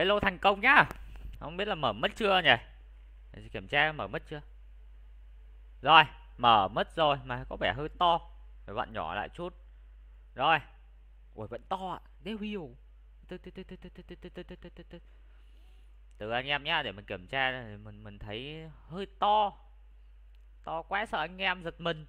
hello thành công nhá không biết là mở mất chưa nhỉ để kiểm tra mở mất chưa rồi mở mất rồi mà có vẻ hơi to phải vặn nhỏ lại chút rồi ui vẫn to ạ đeo hiểu từ từ từ từ từ từ từ từ từ từ từ từ từ anh em nhá để mình kiểm tra mình mình thấy hơi to to quá sợ anh em giật mình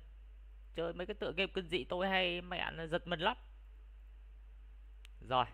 chơi mấy cái tựa game kinh dị tôi hay mẹ nó giật mình lắm rồi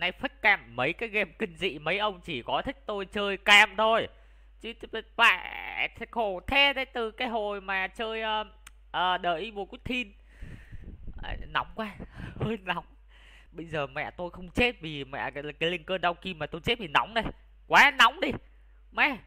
nay phách cam mấy cái game kinh dị mấy ông chỉ có thích tôi chơi cam thôi. Chứ bạ khổ thế đấy từ cái hồi mà chơi uh, uh, Evil à, nóng quá hơi nóng. Bây giờ mẹ tôi không chết vì mẹ cái, cái linh cơn đau kim mà tôi chết vì nóng đây. Quá nóng đi mẹ.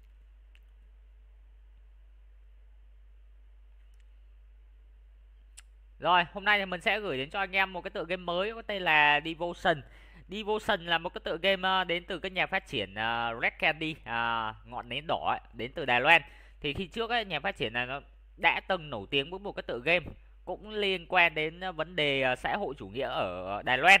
Rồi, hôm nay thì mình sẽ gửi đến cho anh em một cái tựa game mới có tên là Devotion. Devotion là một cái tựa game ờ, đến từ cái nhà phát triển ờ, Red Candy, à, ngọn nến đỏ ấy, đến từ Đài Loan. Thì khi trước ấy, nhà phát triển này nó đã từng nổi tiếng với một cái tựa game cũng liên quan đến ờ, vấn đề xã hội chủ nghĩa ở Đài Loan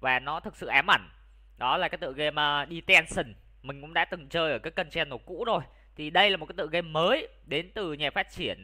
và nó thực sự ám ảnh. Đó là cái tựa game Detention. Mình cũng đã từng chơi ở cái kênh channel cũ rồi. Thì đây là một cái tựa game mới đến từ nhà phát triển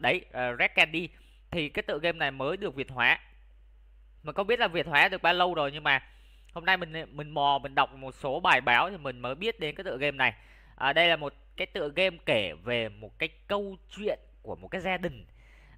đấy Red Candy thì cái tựa game này mới được việt hóa. Mình không biết là việt hóa được bao lâu rồi nhưng mà hôm nay mình mình mò mình đọc một số bài báo thì mình mới biết đến cái tựa game này. À, đây là một cái tựa game kể về một cái câu chuyện của một cái gia đình.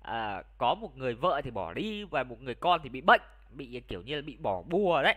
À, có một người vợ thì bỏ đi và một người con thì bị bệnh bị kiểu như là bị bỏ bùa đấy.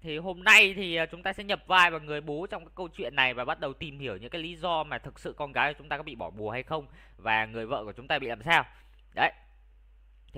Thì hôm nay thì à, chúng ta sẽ nhập vai vào người bố trong cái câu chuyện này và bắt đầu tìm hiểu những cái lý do mà thực sự con gái của chúng ta có bị bỏ bùa hay không và người vợ của chúng ta bị làm sao. Đấy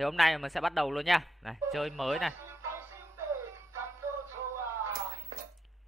thì hôm nay mình sẽ bắt đầu luôn nha. Này chơi mới này.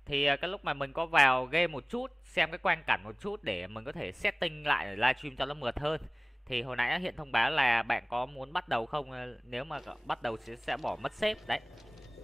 Thì à, cái lúc mà mình có vào game một chút xem cái quang cảnh một chút để mình có thể setting lại livestream cho nó mượt hơn. Thì hồi nãy hiện thông báo là bạn có muốn bắt đầu không? Ờ, nếu mà bắt đầu sẽ, sẽ bỏ mất xếp đấy.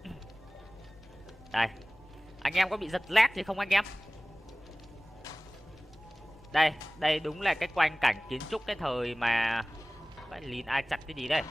Đây. Anh em có bị giật lag gì không anh em? Đây đây đúng là cái quang cảnh kiến trúc cái thời mà phải lìn ai chặt cái gì đây?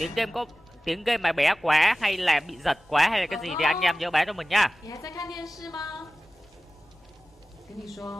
Tiếng game có tiếng game mà bé quá hay là bị giật quá hay là cái gì thì anh em nhớ báo cho mình nhá.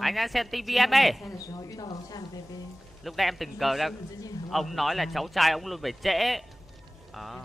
anh đang xem tv em ơi. lúc nãy em tình cờ ra ông nói là cháu trai ông luôn về trễ. À.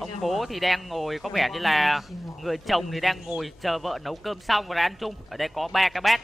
ông bố thì đang ngồi có vẻ như là người chồng thì đang ngồi chờ vợ nấu cơm xong và ăn chung. Ở đây có ba cái bát.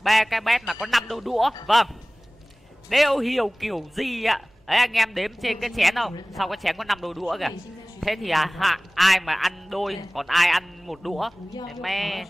Ba cái bát mà có năm đôi đũa. Vâng đeo hiểu kiểu gì ạ đấy anh em đếm trên cái chén không sau cái chén có năm đôi đũa kìa. Thế thì à, hạ, ai mà ăn đôi còn ai ăn một đũa? Mẹ.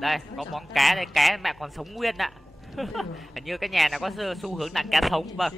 đây có món cá đây cá mẹ còn sống nguyên ạ hình như cái nhà nào có xu hướng là cá sống vâng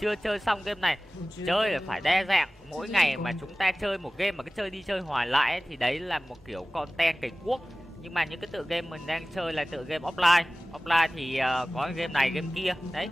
chưa chơi xong game này. Chơi là phải đa dạng mỗi ngày mà chúng ta chơi một game mà cái chơi đi chơi hoài lại ấy, thì đấy là một kiểu content kịch quốc nhưng mà những cái tựa game mình đang chơi là tựa game offline. Offline thì uh, có game này game kia. Đấy.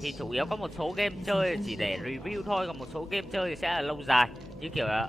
Thì chủ yếu có một số game chơi chỉ để review thôi. Còn một số game chơi thì sẽ là lâu dài. Như kiểu là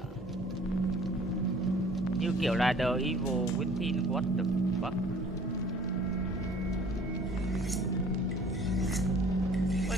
như kiểu là The Evil Within What the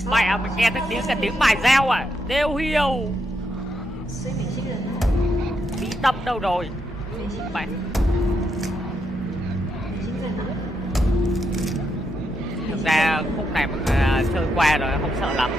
mẹ mình nghe thấy tiếng cả tiếng mài reo à? Đều hiểu bị tâm đâu rồi? Mẹ thực ra khúc này mình uh, chơi qua rồi không sợ lắm.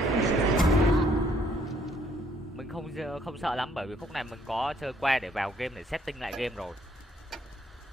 Mình không không sợ lắm bởi vì khúc này mình có chơi qua để vào game để setting lại game rồi.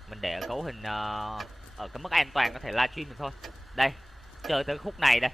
Mình để cấu hình uh, ở cái mức an toàn có thể livestream được thôi. Đây chơi tới khúc này đây.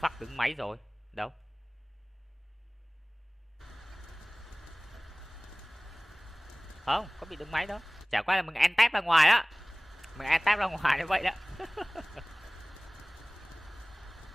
Phát đứng máy rồi? Đâu? Không có bị đứng máy đâu. Chả qua là mình ăn tép ra ngoài đó. Mình ăn tép ra ngoài như vậy đó.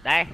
Đây.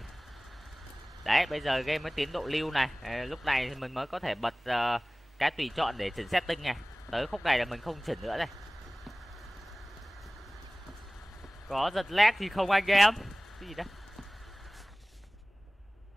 Đấy bây giờ game mới tiến độ lưu này. À, lúc này thì mình mới có thể bật uh, cái tùy chọn để chỉnh setting này. Tới khúc này là mình không chỉnh nữa đây có giật lag thì không anh em? Cái gì đó?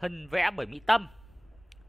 Hình vẽ bởi mỹ tâm.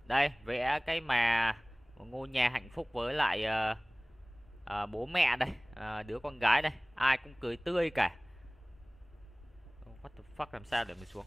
Đây vẽ cái mà ngôi nhà hạnh phúc với lại uh, uh, bố mẹ đây uh, đứa con gái đây. Ai cũng cười tươi cả. What the fuck làm sao để mình xuống?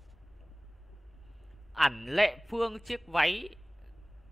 Ảnh lệ phương chiếc váy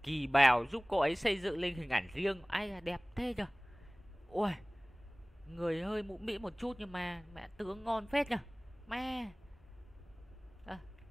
kỳ bào giúp cô ấy xây dựng lên hình ảnh riêng. Ai là đẹp thế nhở? Ôi người hơi mũm mĩ một chút nhưng mà mẹ tướng ngon phết nhở? Mẹ!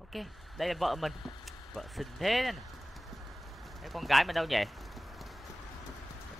Ok, đây là vợ mình. Vợ xinh thế này cái con gái mình đâu nhỉ?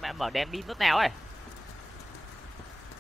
Mẹ mở đèn pin lúc nào ấy.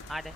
Ai đây?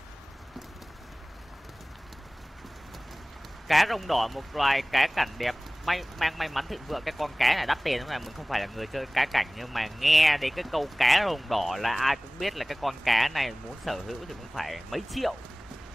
Cá rồng đỏ, một loài cá cảnh đẹp, may, mang may mắn thịnh vượng. Cái con cá này đắt tiền lắm này mình không phải là người chơi cá cảnh. Nhưng mà nghe đến cái câu cá rồng đỏ là ai cũng biết là cái con cá này muốn sở hữu thì cũng phải mấy triệu,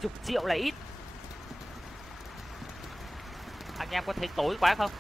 chục triệu là ít anh em có thấy tối quá không?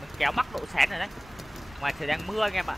Mình kéo mắc độ sáng rồi đấy. Ngoài trời đang mưa anh em ạ.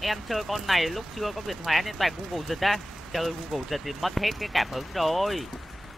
Em chơi con này lúc chưa có việt hóa nên toàn google dịch á. Chơi google dịch thì mất hết cái cảm hứng rồi.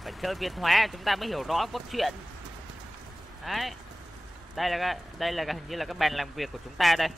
Phải chơi việt hóa chúng ta mới hiểu rõ cốt truyện. Đấy. Đây là cái đây là cái hình như là cái bàn làm việc của chúng ta đây.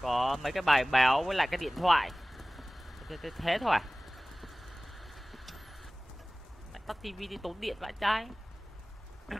Có mấy cái bài báo với lại cái điện thoại. Thế, thế, thế thôi à? Tắt tivi đi tốn điện vậy trai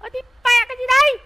ơ thì mẹ cái gì đây?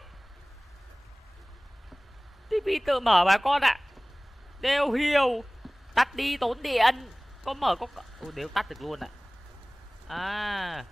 Tivi tự mở bà con ạ. À. đều hiểu. Tắt đi tốn điện. Có mở có ôi đều tắt được luôn ạ. À. à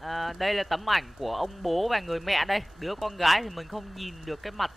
à, đây là tấm ảnh của ông bố và người mẹ đây. Đứa con gái thì mình không nhìn được cái mặt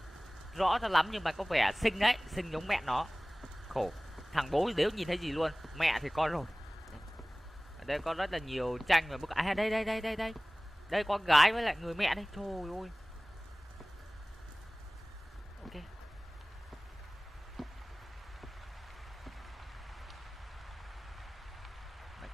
rõ cho lắm nhưng mà có vẻ xinh đấy xinh giống mẹ nó. Khổ thằng bố nếu nhìn thấy gì luôn. Mẹ thì con rồi. Ở đây có rất là nhiều tranh và bức à đây đây đây đây đây. Đây con gái với lại người mẹ đây. Trời ơi. Ok.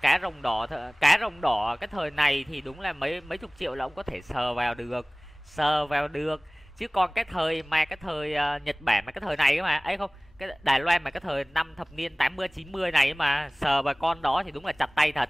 Cá rồng đỏ cá rồng đỏ cái thời này thì đúng là mấy mấy chục triệu là ông có thể sờ vào được. Sờ vào được. Chứ còn cái thời mà cái thời uh, Nhật Bản mà cái thời này mà. Ấy không? Cái Đài Loan mà cái thời năm thập niên 80 90 này mà sờ vào con đó thì đúng là chặt tay thật.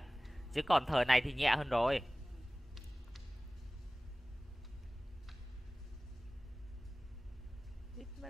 Chứ còn thời này thì nhẹ hơn rồi.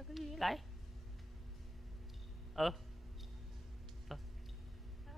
Cái gì đấy? Ờ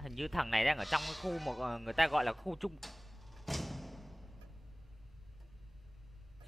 hình như thằng này đang ở trong cái khu một ờ, người ta gọi là khu chung.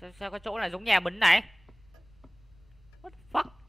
Sao, sao cái chỗ này giống nhà mình này? What the fuck?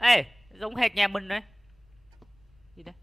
Ê giống hệt nhà mình đấy. Gì đấy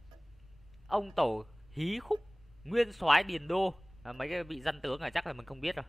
ông tổ hí khúc nguyên soái điền đô. À, mấy cái vị dân tướng là chắc là mình không biết rồi.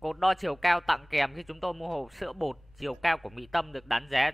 Cột đo chiều cao tặng kèm khi chúng tôi mua hộp sữa bột. Chiều cao của mỹ tâm được đánh giá.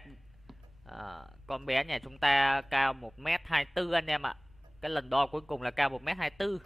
À, con bé nhà chúng ta cao 1m24 anh em ạ. Cái lần đo cuối cùng là cao 1m24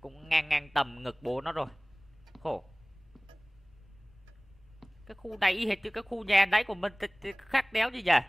cũng ngang ngang tầm ngực bố nó rồi. Khổ cái khu này y hệt như cái khu nhà nãy của mình khác đéo gì vậy.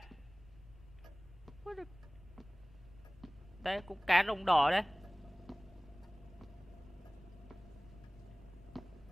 Đây, cũng cá rồng đỏ đấy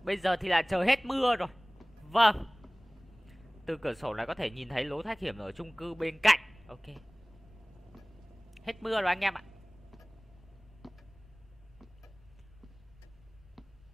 bây giờ thì là trời hết mưa rồi. Vâng. Từ cửa sổ này có thể nhìn thấy lối thoát hiểm ở chung cư bên cạnh. Ok. Hết mưa rồi anh em ạ.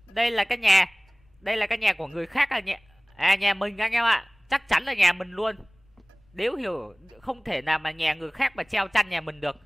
Đây là cái nhà. Đây là cái nhà của người khác à em à nhà mình anh em ạ chắc chắn là nhà mình luôn. Nếu hiểu không thể nào mà nhà người khác mà treo chăn nhà mình được.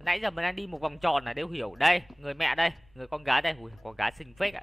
Nãy giờ mình đang đi một vòng tròn là đều hiểu. Đây người mẹ đây người con gái đây. Ui, con gái xinh phết ạ.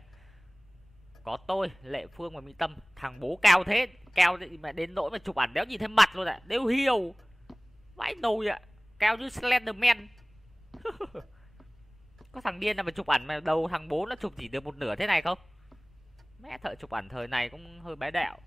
Có tôi lệ phương và mỹ tâm thằng bố cao thế cao mà đến nỗi mà chụp ảnh đéo nhìn thấy mặt luôn ạ. À. đều hiểu vãi nồi ạ à. cao như slenderman. Có thằng điên nào mà chụp ảnh mà đầu thằng bố nó chụp chỉ được một nửa thế này không? Mẹ thợ chụp ảnh thời này cũng hơi bái đạo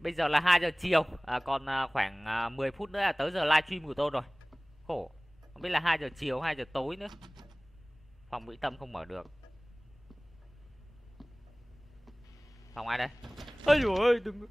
bây giờ là 2 giờ chiều à, còn à, khoảng à, 10 phút nữa là tới giờ livestream của tôi rồi. Khổ không biết là 2 giờ chiều 2 giờ tối nữa. Phòng mỹ tâm không mở được. Phòng ai đây? Ôi trời ơi đừng.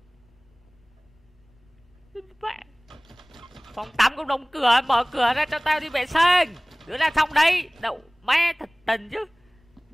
Phòng tắm cũng đóng cửa mở cửa ra cho tao đi vệ sinh. Đứa nào trong đây đậu mẹ thật tình chứ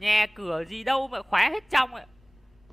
nhà cửa gì đâu mà khóa hết trong ạ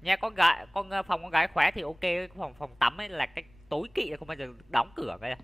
nhà con gái, con ờ, phòng con gái khóa thì ok, phòng phòng tắm ấy là cái tối kỵ là không bao giờ đóng cửa vậy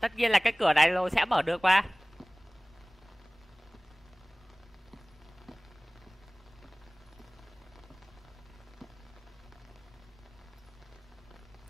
tất nhiên là cái cửa này rồi sẽ mở được qua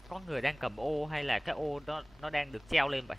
có người đang cầm ô hay là cái ô đó, nó đang được treo lên vậy?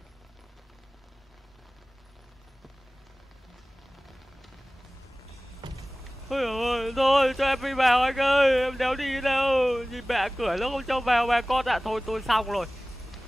Ôi ơi, thôi cho em đi vào anh ơi, em đéo đi đâu. Nhìn mẹ cửa nó không cho vào mẹ con ạ. À. Thôi tôi xong rồi.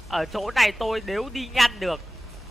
Ở chỗ này tôi nếu đi nhanh được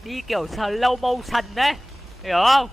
Đi kiểu slow motion đấy Hiểu không?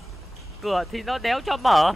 Cửa thì nó đéo cho mở.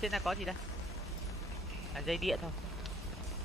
Trên này có gì đây? Là dây điện thôi.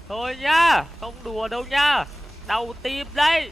Thôi nhá Không đùa đâu nhá. Đau tim đấy.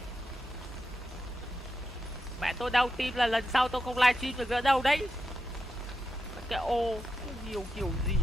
Mẹ tôi đau tim là lần sau tôi không livestream được nữa đâu đấy. Cái ô nhiều kiểu gì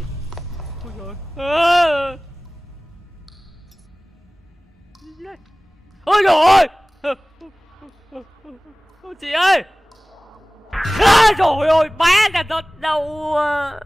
À. Ôi trời Ôi trời ơi. Chị ơi. À, Trời ơi má là nó đầu à.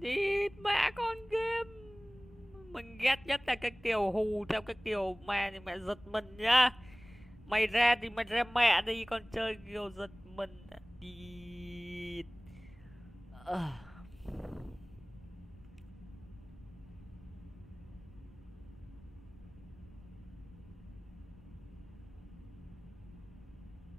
đi mẹ con ghê mình ghét nhất là cái kiểu hù theo cái kiểu mẹ thì mẹ giật mình nhá. Mày ra thì mày ra mẹ đi, con chơi kiểu giật mình. Đi. Uh.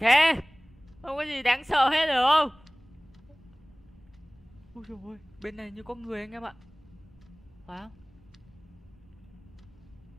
Ok không có gì đáng sợ hết được không? Ôi trời ơi bên này như có người anh em ạ. Phải không?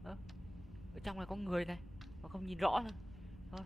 Đó. ở trong này có người này mà không nhìn rõ thôi. Thôi.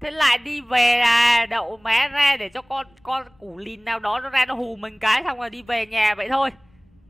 Thế lại đi về à đậu má ra để cho con con củ lìn nào đó nó ra nó hù mình cái xong rồi đi về nhà vậy thôi.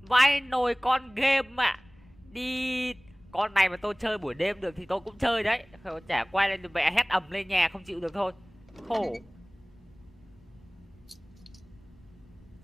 Vai nồi con game ạ. À. đi con này mà tôi chơi buổi đêm được thì tôi cũng chơi đấy. Chả quay lên mẹ hét ầm lên nhà, không chịu được thôi. Khổ.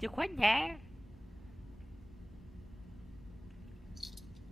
Chìa khóa nhà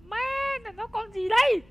má là nó con gì đây?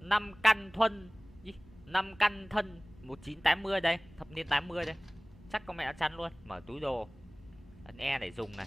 Năm căn thuần năm căn thân 1980 đây, thập niên 80 đây chắc con mẹ chắn luôn. Mở túi đồ. Ấn e để dùng này.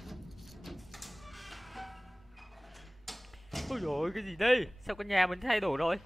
Ôi rồi cái gì đây? Sao con nhà mình thay đổi rồi?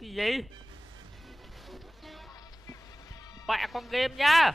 Cái gì? Bạ con game nhá.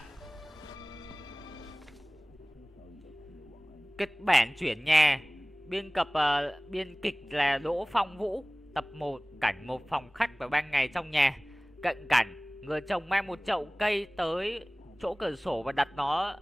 Kịch bản chuyển nhà. Biên cập uh, biên kịch là đỗ phong vũ tập 1 cảnh một phòng khách vào ban ngày trong nhà. Cận cảnh Người chồng mang một chậu cây tới chỗ cửa sổ và đặt nó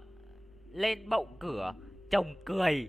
lên bậu cửa. Chồng cười.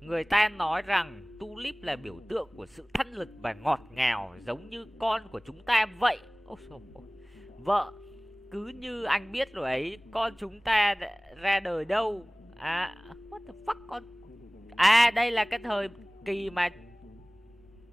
Người ta nói rằng tulip là biểu tượng của sự thân lực và ngọt ngào giống như con của chúng ta vậy. Ôi Vợ, cứ như anh biết rồi ấy, con chúng ta ra đời đâu. À, what the fuck con? À, đây là cái thời kỳ mà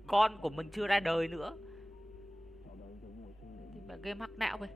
con của mình chưa ra đời nữa game hắc não vậy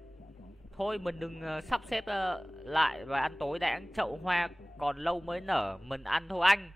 thôi mình đừng uh, sắp xếp uh, lại và ăn tối đã. Chậu hoa còn lâu mới nở mình ăn thôi anh.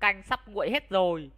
Canh sắp nguội hết rồi.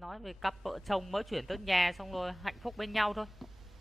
Nói về cặp vợ chồng mới chuyển tới nhà xong rồi hạnh phúc bên nhau thôi.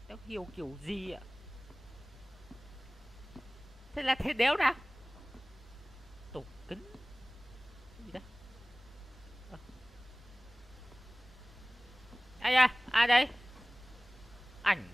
Đéo hiểu kiểu gì ạ? Thế là thế đéo nào? Tục kính. Gì đấy? À. ai à ai đây ảnh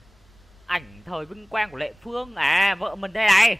ảnh thời vinh quang của lệ phương. À vợ mình đây này.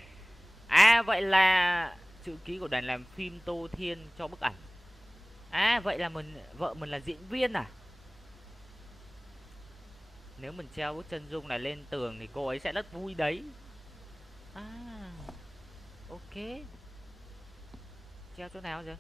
À vậy là chữ ký của đoàn làm phim tô thiên cho bức ảnh. À vậy là mình, vợ mình là diễn viên à? Nếu mình treo bức chân dung này lên tường thì cô ấy sẽ rất vui đấy. À ok. Treo chỗ nào giờ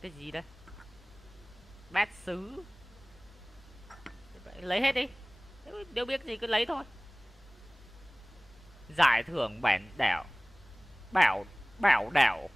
cái gì đây? Bát sứ lấy hết đi. Nếu biết gì cứ lấy thôi. Giải thưởng bản đảo. Bảo bảo đảo.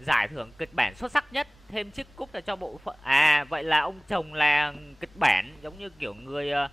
Giải thưởng kịch bản xuất sắc nhất. Thêm chiếc cúp là cho bộ phận à vậy là ông chồng là kịch bản giống như kiểu người uh,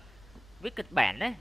viết kịch bản đấy.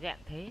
Dạng thế.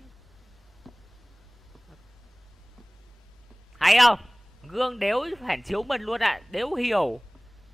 Hay không? Gương đếu phản chiếu mình luôn ạ. À. đếu hiểu.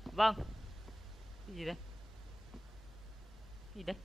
Vâng. Cái gì đây? Cái gì đây?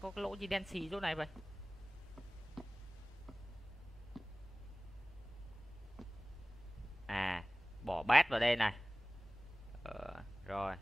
Có cái lỗ gì đen xì chỗ này vậy? À bỏ bát vào đây này. Ờ, rồi.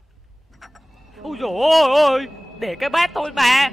Ôi dồi ôi để cái bát thôi mà.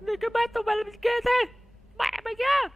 Để cái bát thôi mà làm kia thế? Mẹ mày kia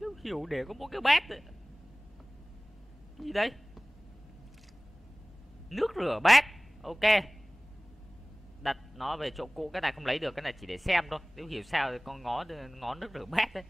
không hiểu để có một cái bát. Gì đấy nước rửa bát. Ok. Đặt nó về chỗ cũ cái này không lấy được cái này chỉ để xem thôi. Nếu hiểu sao thì con ngó ngón nước rửa bát đấy.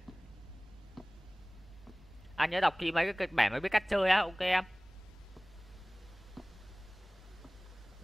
Anh à, nhớ đọc kỹ mấy cái kịch bản mới biết cách chơi á ok em?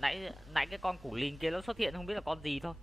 Nãy nãy cái con củ lìn kia nó xuất hiện không biết là con gì thôi.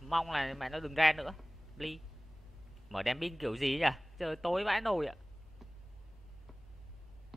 Mong là mẹ nó đừng ra nữa. Ly. Mở đèn pin kiểu gì nhỉ? Trời tối vãi nồi ạ.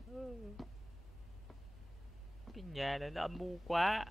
Ừ cái nhà này nó âm mưu quá.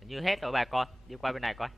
Như hết rồi bà con, đi qua bên này coi.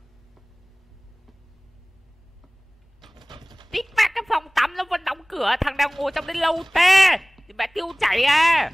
Tít ba cái phòng tắm nó vẫn đóng cửa, thằng đang ngồi trong đấy lâu tê. Thì mẹ tiêu chảy à.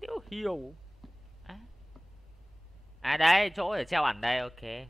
Tiêu hiểu. À. à đây, chỗ để treo ảnh đây, ok.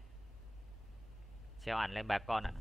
Treo ảnh lên bà con ạ.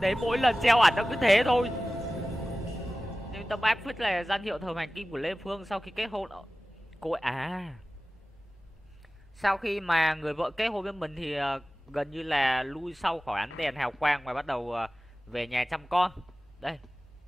Đấy, mỗi lần treo ảnh nó cứ thế thôi nhưng tâm áp phích là danh hiệu thờ hành kim của lê phương sau khi kết hôn cô à. Sau khi mà người vợ kết hôn với mình thì uh, gần như là lui sau khỏi ánh đèn hào quang và bắt đầu uh, về nhà chăm con. Đây.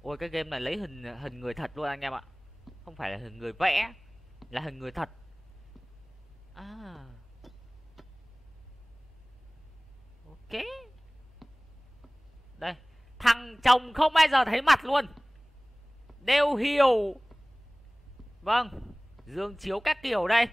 Ôi cái game này lấy hình hình người thật luôn anh em ạ. Không phải là hình người vẽ là hình người thật. À. Ok. Đây. Thằng chồng không bao giờ thấy mặt luôn đeo hiểu. Vâng dương chiếu các kiểu đây.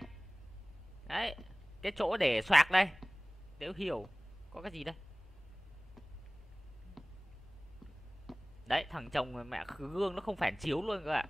Đấy cái chỗ để soạc đây. Đeo hiểu có cái gì đây? Đấy thằng chồng mẹ gương nó không phản chiếu luôn cơ ạ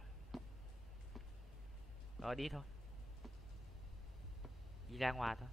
rồi đi thôi. Đi ra ngoài thôi.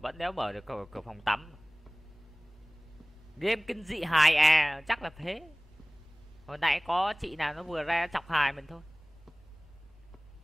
Vẫn đéo mở được cửa, cửa phòng tắm. Game kinh dị hài à chắc là thế hồi nãy có chị nào nó vừa ra chọc hài mình thôi.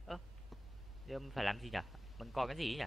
Ơ, giờ mình phải làm gì nhỉ mình còn cái gì nhỉ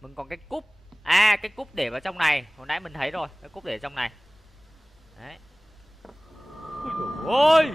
mình còn cái cúp. À cái cúp để vào trong này. Hồi nãy mình thấy rồi, cái cúp để trong này. Đấy. Ôi!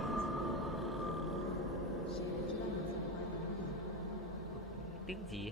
Tiếng gì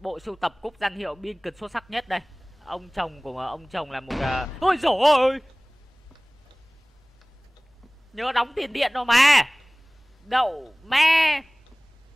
bộ sưu tập cúp danh hiệu biên cực xuất sắc nhất đây. Ông chồng của ông chồng là một uh... ôi dồi ôi nhớ đóng tiền điện rồi mà. Đậu me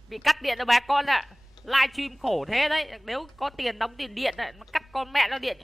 bị cắt điện rồi bà con ạ. À. livestream khổ thế đấy. Nếu có tiền đóng tiền điện ấy, mà cắt con mẹ nó điện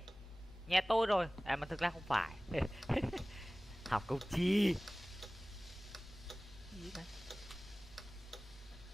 nghe tôi rồi. À mà thực ra không phải. Học câu chi.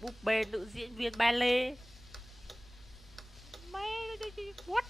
Búp bê nữ diễn viên ballet. Mẹ what?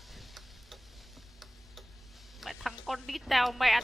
Mẹ thằng con đi tao mẹ.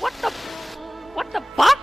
What the What the fuck?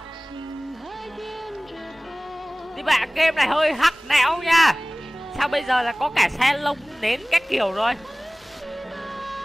Thì bạn game này hơi hắc nẻo nha. Sao bây giờ là có cả xe lông nến các kiểu rồi?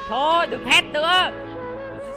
Thôi, đừng hét nữa.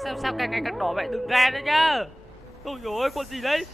Sao sao càng ngày càng đỏ vậy đừng ra nữa nhá. Ôi dồi ôi, con gì đấy?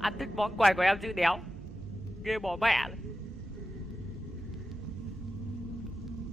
Ăn thích món quà của em chữ đéo. Ghê bỏ mẹ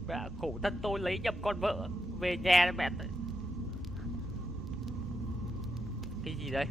Mẹ khổ thân tôi lấy nhầm con vợ, Về nhà mẹ Cái gì đây?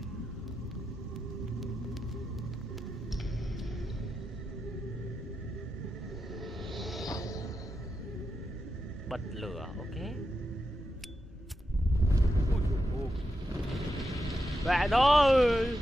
Bật lửa, ok. Mẹ ơi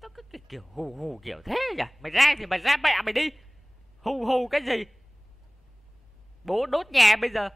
tao cứ cái kiểu hù hù kiểu thế nhỉ? Mày ra thì mày ra mẹ mày đi. Hù hù cái gì? Bố đốt nhà bây giờ.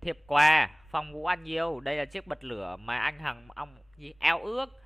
Thiệp quà phòng vũ ăn nhiều. Đây là chiếc bật lửa mà anh hằng ông gì eo ước.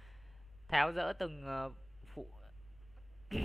Tháo dỡ từng uh, phụ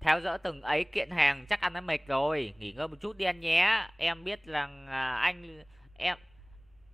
tháo dỡ từng ấy kiện hàng chắc ăn đã mệt rồi. Nghỉ ngơi một chút đi anh nhé. Em biết rằng à, anh em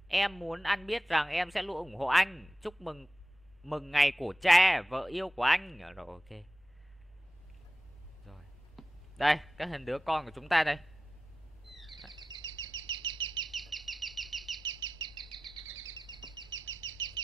em muốn anh biết rằng em sẽ luôn ủng hộ anh. Chúc mừng mừng ngày của cha, vợ yêu của anh. Dạ, rồi, ok. Rồi. Đây, cái hình đứa con của chúng ta đây.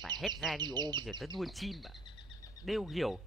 Phải hết radio bây giờ tới nuôi chim à đều hiểu.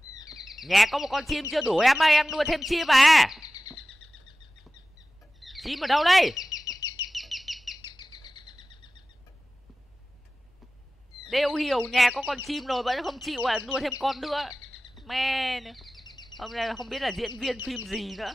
Nhà có một con chim chưa đủ em ơi, em nuôi thêm chim à. Chim ở đâu đây? Đều hiểu, nhà có con chim rồi, vẫn không chịu à nuôi thêm con nữa. Mẹ hôm nay không biết là diễn viên phim gì nữa.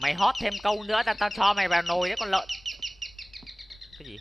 Mày hót thêm câu nữa, tao tao cho mày vào nồi đấy con lợn. Cái gì?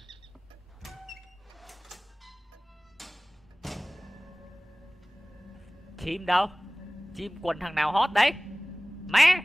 Chim đâu? Chim quần thằng nào hót đấy? Má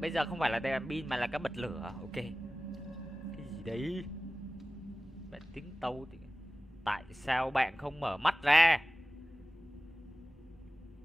bây giờ không phải là đèn pin mà là cái bật lửa. Ok. Cái gì đấy? Bạn tính tâu thì tại sao bạn không mở mắt ra?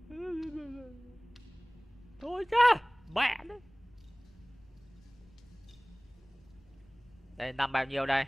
Thôi cha bạn đấy đây, năm bao nhiêu đây?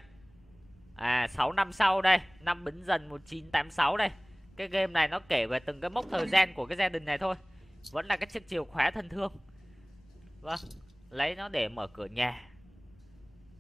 À 6 năm sau đây. Năm bính dần 1986 đây. Cái game này nó kể về từng cái mốc thời gian của cái gia đình này thôi. Vẫn là cái chiếc chìa khóa thân thương vâng lấy nó để mở cửa nhà.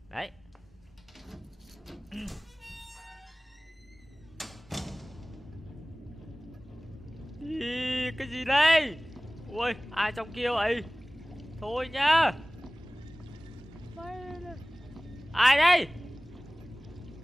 Đấy. Ý, cái gì đây? Ui ai trong kia vậy? Thôi nhá. Ai đây?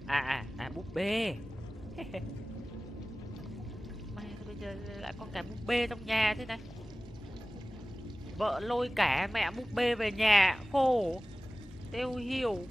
À à à búp bê. Mày bây giờ lại có cái búp bê trong nhà thế này vợ lôi cả mẹ búp bê về nhà khổ. Tiêu hiểu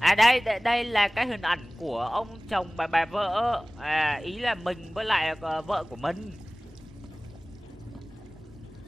à đây, đây là cái hình ảnh của ông chồng bà bà vợ. À ý là mình với lại ờ, vợ của mình.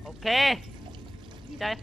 Ok. Gì đây.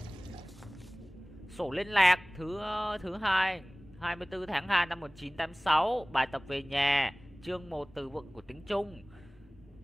Sổ liên lạc thứ thứ hai 24 tháng 2 năm 1986 bài tập về nhà chương 1 từ vựng của tiếng Trung.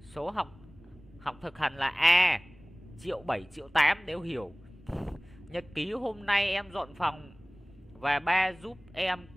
Số học học thực hành là A triệu 7 triệu 8 nếu hiểu. Nhật ký hôm nay em dọn phòng Và ba giúp em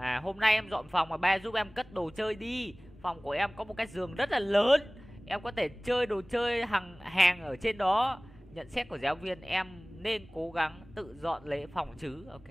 À hôm nay em dọn phòng và ba giúp em cất đồ chơi đi. Phòng của em có một cái giường rất là lớn. Em có thể chơi đồ chơi hàng hàng ở trên đó. Nhận xét của giáo viên, em nên cố gắng tự dọn lấy phòng chứ. Ok.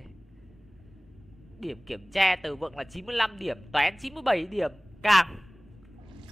Điểm kiểm tra từ vựng là 95 điểm, Toán 97 điểm. Càng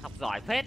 Học giỏi phết.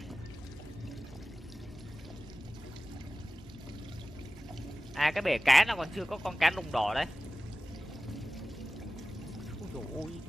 À cái bể cá nào còn chưa có con cá lùng đỏ đấy. Ôi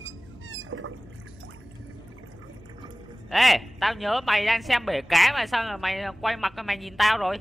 Ê Tao nhớ mày đang xem bể cá mà sao mà mày quay mặt mày nhìn tao rồi?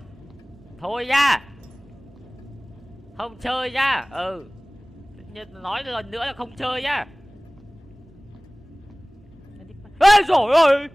Thôi nha Không chơi ra, Ừ. Nói lần nữa là không chơi nhá. Ê rồi ơi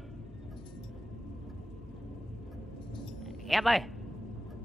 Em ơi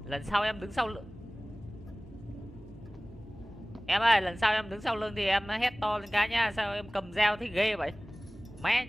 Lần sau em đứng sau Em ơi, lần sau em đứng sau lưng thì em hét to lên cái nha Sao em cầm dao thì ghê vậy? Mẹ!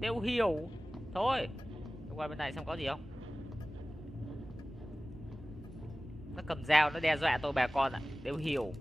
Đều hiểu. Thôi Qua bên này xem có gì không. Nó cầm dao, nó đe dọa tôi bà con ạ. À. Đều hiểu.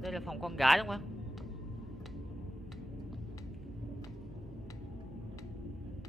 Đây là phòng con gái đúng không?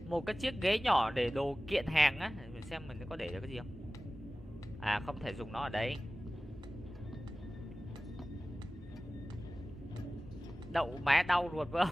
Một cái chiếc ghế nhỏ để đồ kiện hàng á. Mình xem mình có để được cái gì không? À không thể dùng nó ở đây Đậu má đau ruột vợ.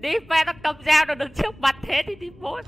Đi về nó cầm dao nó đứng trước mặt thế thì đi bố.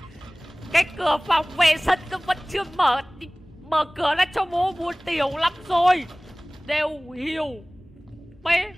Cái cửa phòng vệ sinh nó vẫn chưa mở. Đi, Mở cửa ra cho bố buồn tiểu lắm rồi. Đều hiểu. Mẹ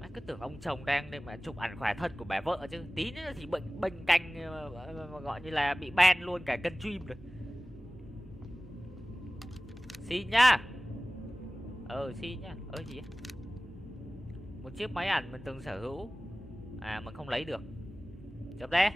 Mày cứ tưởng ông chồng đang để mà chụp ảnh khỏe thân của bà vợ chứ. Tí nữa thì bệnh bệnh canh ờ, ờ, ờ, gọi như là bị ban luôn cả kênh stream rồi. Xin nhá. Ờ xin nhá. Ơ, gì một chiếc máy ảnh mình từng sở hữu. À mình không lấy được. Chụp đây.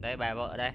Đây, bà vợ đây.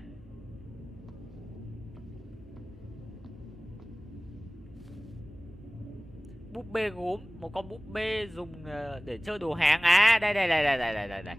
Búp bê gốm một con búp bê dùng ờ, để chơi đồ hàng à. Đây đây đây đây đây đây đây. Đây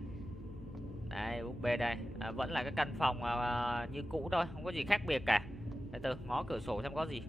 đây búp bê đây. À, vẫn là cái căn phòng à, à, như cũ thôi không có gì khác biệt cả. Từ từ ngó cửa sổ xem có gì.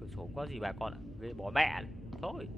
Cửa sổ không có gì bà con ạ. Ghê bỏ mẹ thôi.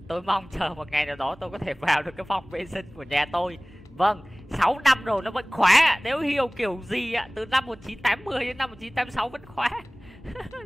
Tôi mong chờ một ngày nào đó tôi có thể vào được cái phòng vệ sinh của nhà tôi. Vâng 6 năm rồi nó vẫn khóa. Nếu hiểu kiểu gì ạ từ năm 1980 đến năm 1986 vẫn khóa.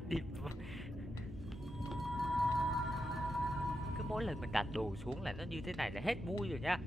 Cứ mỗi lần mình đặt đồ xuống là nó như thế này là hết vui rồi nhá.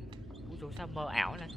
Ui dồi sao mơ ảo này?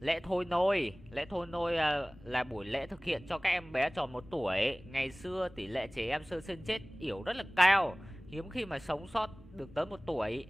Lễ thôi nôi Lễ thôi nôi là, là buổi lễ thực hiện cho các em bé tròn một tuổi. Ngày xưa tỷ lệ trẻ em sơ sinh chết yểu rất là cao. Hiếm khi mà sống sót được tới một tuổi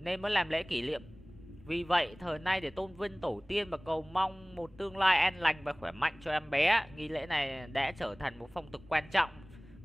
Nên mới làm lễ kỷ niệm vì vậy, thời nay để tôn vinh tổ tiên và cầu mong một tương lai an lành và khỏe mạnh cho em bé, nghi lễ này đã trở thành một phong tục quan trọng.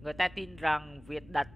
Người ta tin rằng việc đặt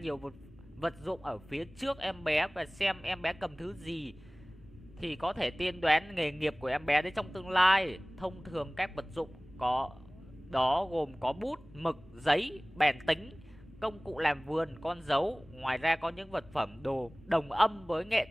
nhiều vật, vật dụng ở phía trước em bé và xem em bé cầm thứ gì thì có thể tiên đoán nghề nghiệp của em bé đấy trong tương lai. Thông thường các vật dụng có đó gồm có bút, mực, giấy, bàn tính, công cụ làm vườn, con dấu. Ngoài ra có những vật phẩm đồ đồng âm với nghệ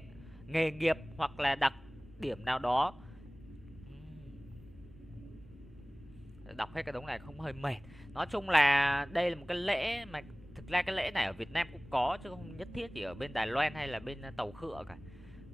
nghề nghiệp hoặc là đặc điểm nào đó. Đọc hết cái đống này không hơi mệt. Nói chung là đây là một cái lễ mà thực ra cái lễ này ở Việt Nam cũng có chứ không nhất thiết chỉ ở bên Đài Loan hay là bên à, tàu khựa cả.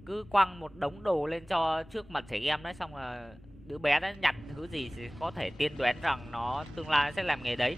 Cứ quăng một đống đồ lên cho trước mặt trẻ em đấy, xong là đứa bé đã nhặt thứ gì thì có thể tiên đoán rằng nó tương lai sẽ làm nghề đấy.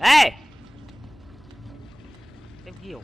Ê! Em hiểu.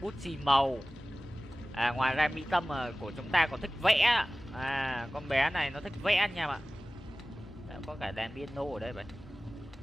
Bút chì màu. À ngoài ra mỹ tâm ờ, của chúng ta còn thích vẽ. À con bé này nó thích vẽ nha bạn có cả đèn piano ở đây vậy.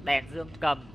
Đèn dương cầm.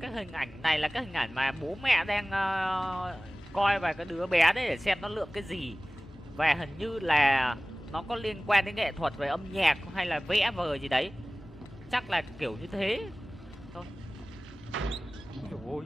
Cái hình ảnh này là cái hình ảnh mà bố mẹ đang uh, coi về cái đứa bé đấy để xem nó lượm cái gì. Và hình như là nó có liên quan đến nghệ thuật về âm nhạc hay là vẽ vời gì đấy chắc là kiểu như thế. Thôi. Ôi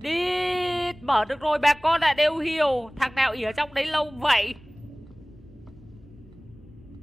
đi mở được rồi, bà con đã đều hiểu. Thằng nào ỉ ở trong đấy lâu vậy?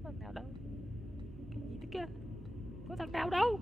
Thằng nào đâu? Cái gì thế kia? Có thằng nào đâu?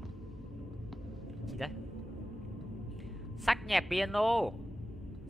Gì đấy? Sách nhạc piano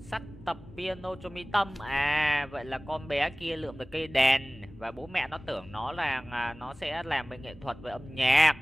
sách tập piano cho mỹ tâm. À vậy là con bé kia lượm được cây đèn. Và bố mẹ nó tưởng nó là à, nó sẽ làm về nghệ thuật, về âm nhạc.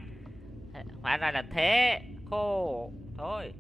Hóa ra là thế. Khô, thôi.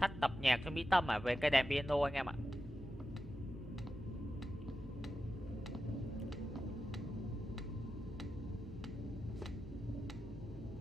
Sách tập nhạc cho mỹ tâm à về cây đèn piano anh em ạ.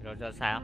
Rồi giờ sao?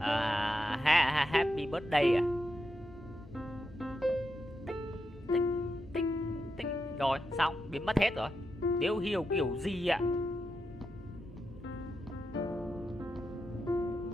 À, ha, happy birthday à. Tích tích tích rồi xong biến mất hết rồi. Nếu hiểu kiểu gì ạ?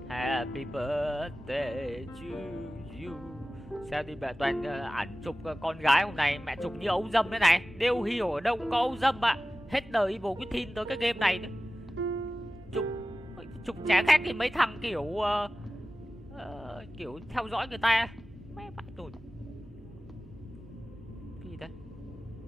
Happy birthday to you. Sao đi mẹ toàn uh, ảnh chụp ờ, con gái hôm nay mẹ chụp như ấu dâm thế này? Đều hiểu ở đâu cũng có ấu dâm ạ. Hết đời Evil Within tới cái game này nữa. Chụp chụp chả khác thì mấy thằng kiểu uh, kiểu theo dõi người ta mẹ vãi rồi cái gì đây?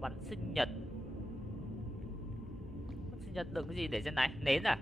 Bắn sinh nhật. Bắn sinh nhật đựng cái gì để trên này. Nến à?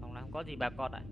Phòng này không có gì bà con ạ.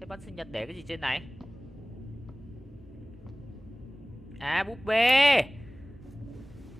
Thế bắn sinh nhật để cái gì trên này? À búp bê.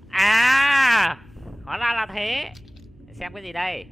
À hóa ra là thế. Xem cái gì đây?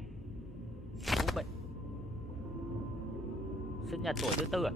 nhà tuổi thứ tư à?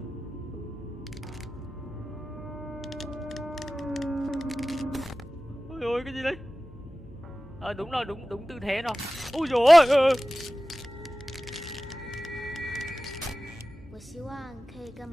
Ôi ôi cái gì đấy ờ à, đúng rồi đúng đúng tư thế rồi. Ôi dồi ôi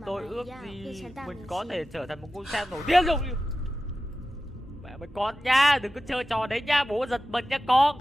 tôi ước gì mình có thể trở thành một ngôi xe nổi tiếng luôn. mẹ mày con nha đừng có chơi trò đấy nha bố giật mình nha con.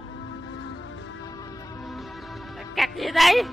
Cắt gì đấy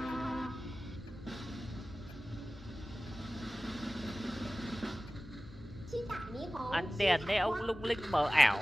anh đèn đây ông lung linh mờ ảo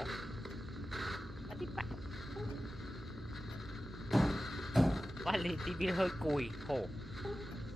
Anh đi bạn. Qua liền tivi hơi cùi khổ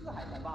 四海同胞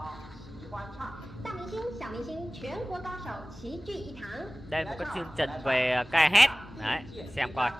喜欢唱。大明星、小明星、全国高手齐聚一堂， đây một cái chương trình về ca hát đấy xem coi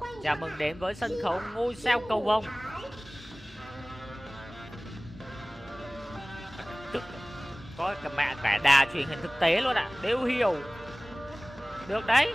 欢迎 chào 收 mừng 看 đến với sân 新 khấu 版 ngôi 新 sao 舞 cầu vồng 台 có cả mẹ cả đà truyền hình thực tế luôn ạ đều hiểu được đấy.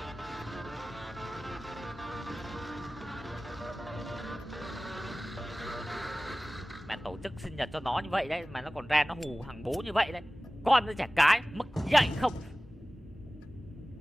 Mẹ tổ chức sinh nhật cho nó như vậy đấy, mà nó còn ra nó hù thằng bố như vậy đấy. Con nó trẻ cái, mất dạy không?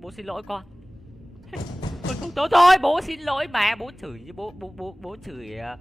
Bố xin lỗi con. Con không tốt thôi, bố xin lỗi mà. Bố chửi như bố bố bố bố chửi à,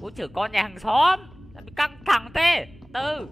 bố chửi con nhà hàng xóm. Làm căng thẳng thế. Tư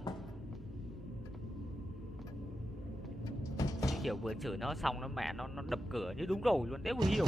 kiểu vừa chửi nó xong nó mẹ nó nó đập cửa như đúng rồi luôn đấy vừa hiểu.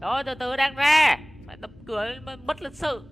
Đó, từ từ, đang ra. Mẹ đập cửa mất bất lịch sự.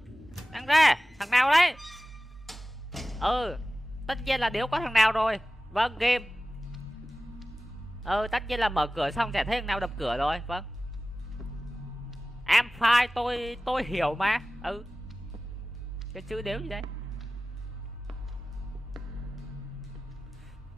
Đang ra, thằng nào đấy? Ừ tất nhiên là nếu có thằng nào rồi. Vâng game. Ừ tất nhiên là mở cửa xong chả thấy thằng nào đập cửa rồi. Vâng. Em file, tôi tôi hiểu mà. Ừ. Cái chữ đéo gì đấy?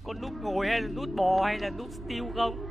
Có nút ngồi hay là nút bò hay là nút steel không?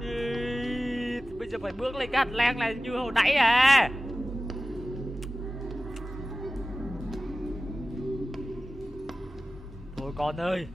Thì... bây giờ phải bước lên cái hành lang này như hồi nãy à. Thôi con ơi.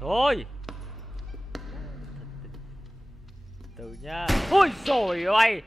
Thôi. Từ nha. Ôi rồi ơi.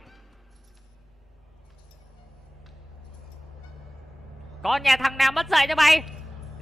Con nhà thằng nào mất dạy cho bay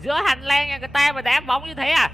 giữa hành lang nhà người ta mà đá bóng như thế à?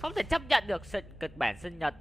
Không thể chấp nhận được sự kịch bản sinh nhật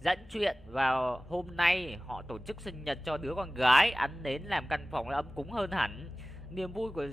dẫn chuyện vào hôm nay. Họ tổ chức sinh nhật cho đứa con gái Ăn nến làm căn phòng ấm cúng hơn hẳn. Niềm vui của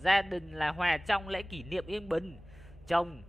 gia đình là hòa trong lễ kỷ niệm yên bình. Chồng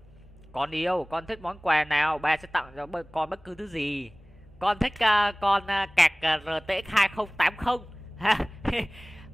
con yêu con thích món quà nào? Ba sẽ tặng cho con bất cứ thứ gì. Con thích uh, con uh, cạc uh, RTX 2080 ha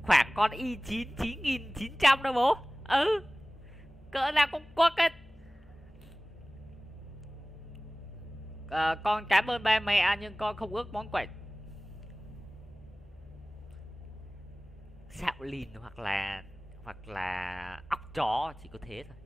khoảng con i 9 9900 đó bố. Ừ cỡ nào cũng có cái. À, con cảm ơn ba mẹ à, nhưng con không ước món quà xạo lìn hoặc là hoặc là óc chó chỉ có thế thôi.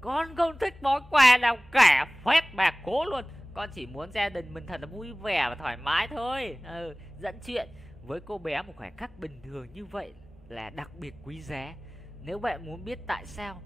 Con không thích món quà nào cả phép bà cố luôn. Con chỉ muốn gia đình mình thật là vui vẻ và thoải mái thôi. Ừ, dẫn chuyện với cô bé một khoảnh khắc bình thường như vậy là đặc biệt quý giá. Nếu bạn muốn biết tại sao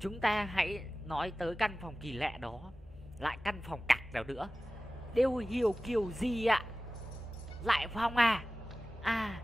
chúng ta hãy nói tới căn phòng kỳ lạ đó, lại căn phòng cặc nào nữa. Đều hiểu kiểu gì ạ? Lại phòng à? À.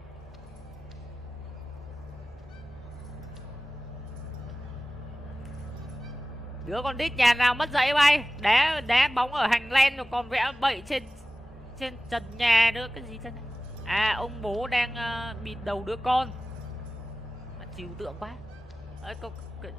Đứa con đít nhà nào mất dậy bay? Đá đá bóng ở hành len rồi còn vẽ bậy trên trên trần nhà nữa, cái gì thế này? À ông bố đang uh, bịt đầu đứa con. Mà trừu tượng quá. À, có, cái,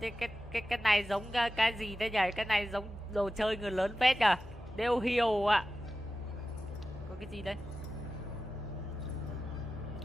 cái, cái cái cái này giống cái, cái gì đây nhỉ? Cái này giống đồ chơi người lớn phết nhỉ? Đều hiểu ạ. Có cái gì đây?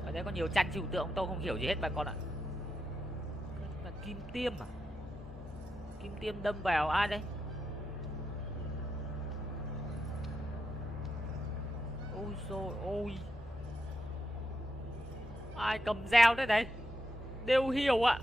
Ở đây có nhiều chăn trừu tượng tôi không hiểu gì hết bà con ạ. À. là kim tiêm à? Kim tiêm đâm vào ai đây? Ôi rồi ôi. Ai cầm dao thế đấy đều hiểu ạ.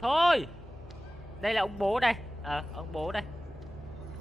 Thôi. Đây là ông bố đây. Ờ ông bố đây.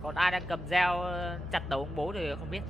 Còn ai đang cầm dao ờ, chặt đầu ông bố thì không biết.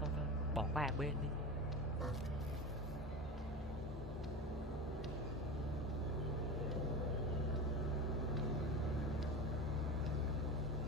Thôi thôi, bỏ qua bên đi.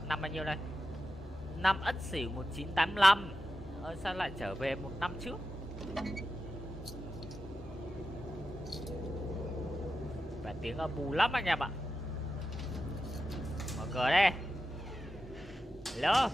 Năm bao nhiêu đây? Năm ất sửu 1985 ờ, sao lại trở về một năm trước? Và tiếng âm bù lắm anh em ạ. Mở cửa đây. Hello?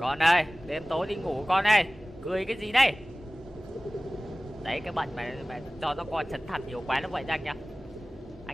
Con ơi Đêm tối đi ngủ con ơi Cười cái gì đây? Đấy cái bệnh mà, mà cho nó con chấn thần nhiều quá nó vậy ra anh nha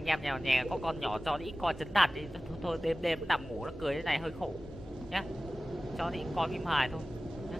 anh em nhà nhà có con nhỏ cho ít con chấn đạt đi thôi, thôi đêm đêm nằm ngủ nó cười thế này hơi khổ Nhá. Cho ít con phim hài thôi nhá.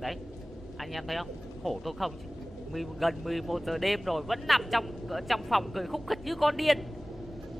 Đấy Anh em thấy không? Khổ tôi không Mười- gần 11 giờ đêm rồi vẫn nằm trong trong phòng cười khúc khích như con điên.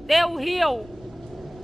Đều hiểu.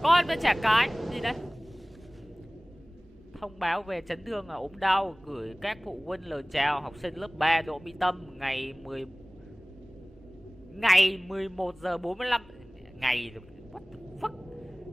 Con với trẻ cái. Gì đấy? Thông báo về chấn thương ở ốm đau, gửi các phụ huynh lời chào học sinh lớp 3 Đỗ Mỹ Tâm ngày 10 ngày 11 giờ 45 ngày, what the fuck?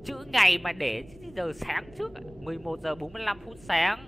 Chữ ngày mà để giờ sáng trước 11 giờ 45 phút sáng,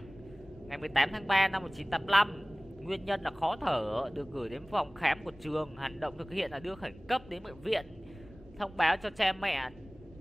ngày 18 tháng 3 năm 1985 nguyên nhân là khó thở, được gửi đến phòng khám của trường, hành động thực hiện là đưa khẩn cấp đến bệnh viện. Thông báo cho cha mẹ,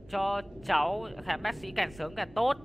cho cháu, khám bác sĩ càng sớm càng tốt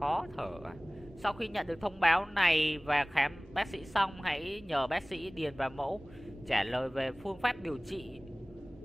khó thở à? sau khi nhận được thông báo này và khám bác sĩ xong hãy nhờ bác sĩ điền vào mẫu trả lời về phương pháp điều trị.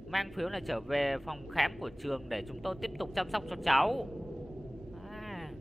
Mang phiếu này trở về phòng khám của trường để chúng tôi tiếp tục chăm sóc cho cháu. À,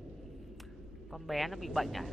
con bé nó bị bệnh à?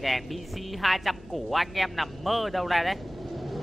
Kèn BC 200 củ anh em nằm mơ đâu ra đấy.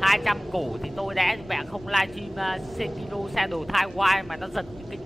200 cổ thì tôi đã mẹ không livestream uh, ờ, Sekiro Shadow Taiwan mà nó giật những cái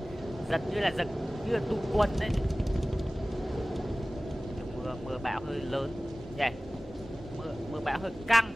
giật như là giật như là tu quân đấy. Mưa mưa bão hơi lớn. Yeah. mưa mưa bão hơi căng.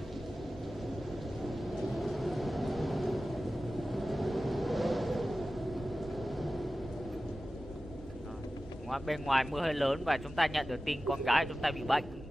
Ngoài bên ngoài mưa hơi lớn và chúng ta nhận được tin con gái chúng ta bị bệnh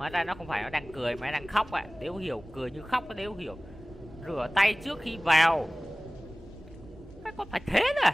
hóa ra nó không phải nó đang cười mà nó đang khóc ạ. À. nếu hiểu cười như khóc nếu hiểu. Rửa tay trước khi vào. Cái con phải thế nè.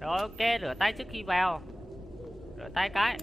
Rồi, ok, rửa tay trước khi vào. Rửa tay cái.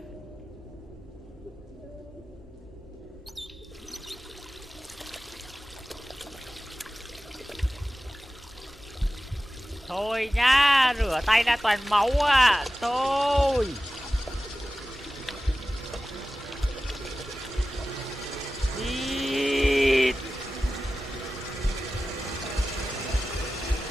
Thôi nhá, rửa tay ra toàn máu à thôi.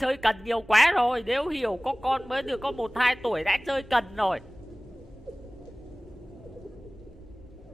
Chơi cần nhiều quá rồi. Nếu hiểu có con mới được có một hai tuổi đã chơi cần rồi.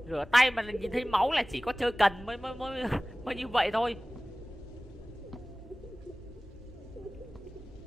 Rửa tay mà nhìn thấy máu là chỉ có chơi cần mới mới mới, mới như vậy thôi.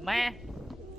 Mẹ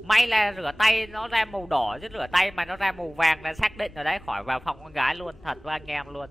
may là rửa tay nó ra màu đỏ chứ rửa tay mà nó ra màu vàng là xác định rồi đấy. Khỏi vào phòng con gái luôn thật với anh em luôn.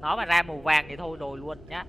Nó mà ra màu vàng thì thôi rồi luôn nhá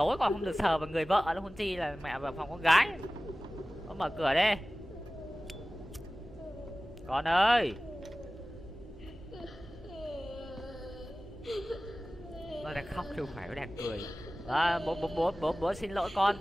tối còn không được sờ vào người vợ nó hôn chi là mẹ vào phòng con gái. Con mở cửa đi. Con ơi. Nó đang khóc chứ không phải nó đang cười. À, bố bố bố bố bố xin lỗi con.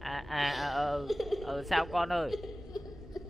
À à à, ờ ờ sao con ơi?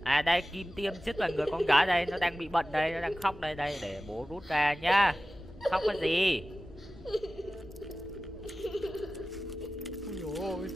À đây kim tiêm chích vào người con gái đây nó đang bị bệnh đây nó đang khóc đây đây để bố rút ra nhá. Khóc cái gì? Ôi.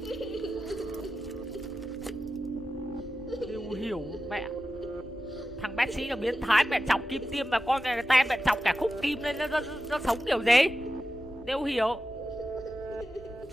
Điều hiểu mẹ. Thằng bác sĩ là biến thái mẹ chọc kim tiêm và con này tay mẹ chọc cả khúc kim lên nó, nó, nó sống kiểu gì? Đều hiểu.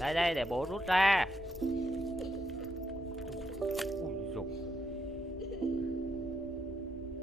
Đây đây để bố rút ra.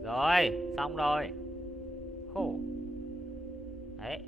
Rồi, xong rồi. Khổ Đấy.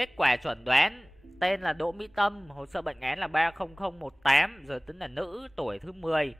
Kết quả chuẩn đoán, Tên là Đỗ Mỹ Tâm, Hồ sơ bệnh án là 30018 Giờ tính là nữ, Tuổi thứ 10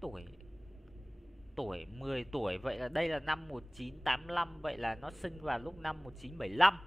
Tuổi Tuổi 10 tuổi, Vậy là đây là năm 1985 Vậy là nó sinh vào lúc năm 1975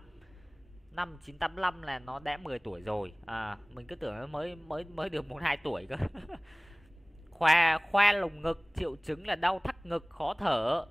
năm 1985 là nó đã 10 tuổi rồi. À mình cứ tưởng nó mới mới mới được một hai tuổi cơ. Khoa khoa lồng ngực, triệu chứng là đau thắt ngực, khó thở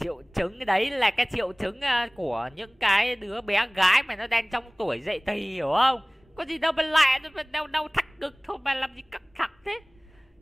triệu chứng. Đấy là cái triệu chứng ờ, của những cái đứa bé gái mà nó đang trong tuổi dậy thì, hiểu không? Có gì đâu mà lại nó đau đau thắt ngực thôi mà làm gì căng thẳng thế?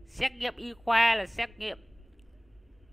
Xét nghiệm y khoa là xét nghiệm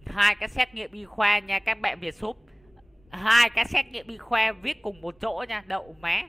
hai cái xét nghiệm y khoa nha, các bạn việt súp. Hai cái xét nghiệm y khoa viết cùng một chỗ nha, đậu má.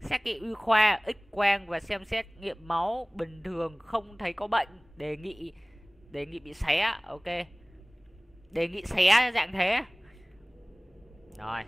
Xét nghiệm y khoa, x quang và xem xét nghiệm máu bình thường, không thấy có bệnh, đề nghị đề nghị bị xé ok đề nghị xé dạng thế. Rồi.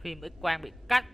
Phim x quang bị cắt.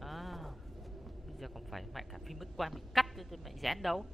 À, bây giờ còn phải mẹ cả phim x quang bị cắt cho mẹ dán đâu?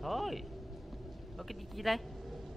Thôi. Có cái gì đây?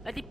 Ê, đi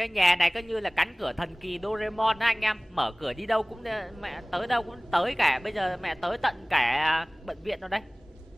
cái nhà này coi như là cánh cửa thần kỳ Doraemon đó anh em. Mở cửa đi đâu cũng ờ, mẹ tới đâu cũng tới cả. Bây giờ mẹ tới tận cả à, bệnh viện rồi đấy.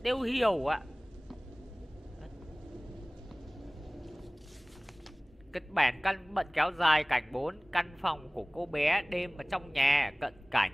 Đều hiểu ạ. Kịch bản căn bệnh kéo dài, cảnh 4 căn phòng của cô bé, đêm ở trong nhà, cận cảnh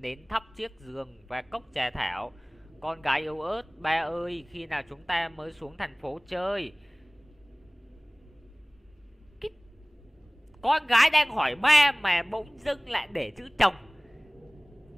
đến thắp chiếc giường và cốc trà thảo. Con gái yếu ớt, ba ơi, khi nào chúng ta mới xuống thành phố chơi? Con gái đang hỏi ba mà bỗng dưng lại để chữ chồng.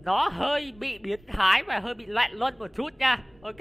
Nó hơi bị biến thái và hơi bị loạn luân một chút nha. Ok.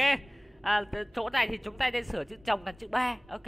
À, chỗ này thì chúng ta nên sửa chữ chồng thành chữ ba. Ok.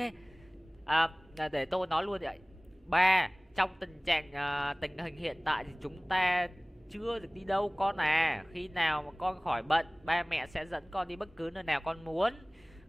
À, à để tôi nói luôn vậy ba trong tình trạng uh, tình hình hiện tại thì chúng ta chưa được đi đâu con à. Khi nào mà con khỏi bệnh ba mẹ sẽ dẫn con đi bất cứ nơi nào con muốn.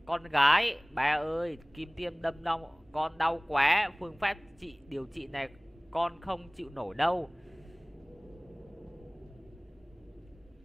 Con gái ba ơi kim tiêm đâm đau con đau quá phương pháp trị điều trị này con không chịu nổi đâu.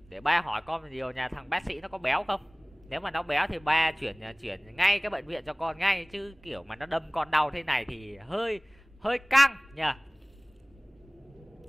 Để ba hỏi con điều nhà thằng bác sĩ nó có béo không? Nếu mà nó béo thì ba chuyển à, chuyển ngay cái bệnh viện cho con ngay chứ kiểu mà nó đâm con đau thế này thì hơi hơi căng nhỉ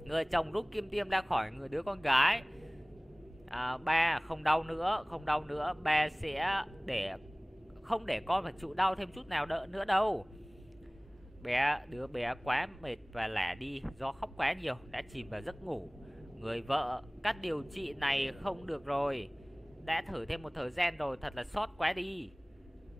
người chồng rút kim tiêm ra khỏi người đứa con gái à, ba không đau nữa không đau nữa ba sẽ để không để con phải chịu đau thêm chút nào đỡ nữa đâu bé đứa bé quá mệt và lả đi do khóc quá nhiều đã chìm vào giấc ngủ. Người vợ cách điều trị này không được rồi đã thử thêm một thời gian rồi thật là sót quá đi.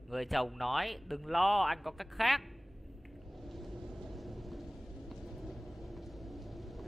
Người chồng nói đừng lo anh có cách khác.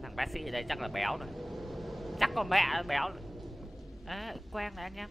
Thằng bác sĩ ở đây chắc là béo rồi. Chắc con mẹ béo rồi. À, quen này anh em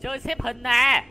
chơi xếp hình nè.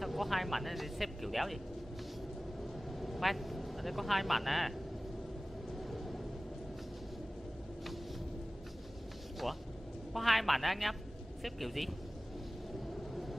Sao có hai mảnh này xếp kiểu đéo gì khoan, ở đây có hai mảnh à ủa, có hai mảnh à anh em xếp kiểu gì?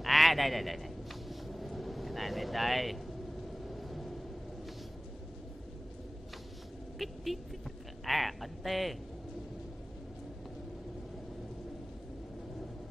À đây đây đây đây. Cái này lên đây. À ấn t.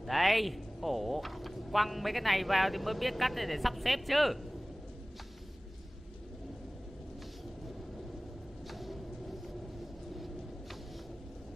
đây ổ quăng mấy cái này vào thì mới biết cách để, để sắp xếp chứ.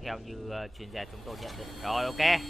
Theo như uh, chuyên gia chúng tôi nhận định. Rồi ok.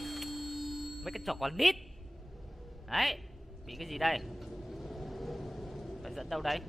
Mấy cái trò con nít. Đấy bị cái gì đây? Phải dẫn đâu đấy?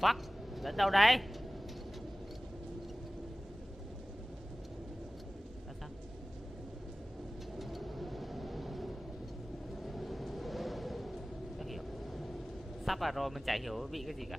fuck? Dẫn đâu đấy? Sắp vào rồi, mình chả hiểu bị cái gì cả.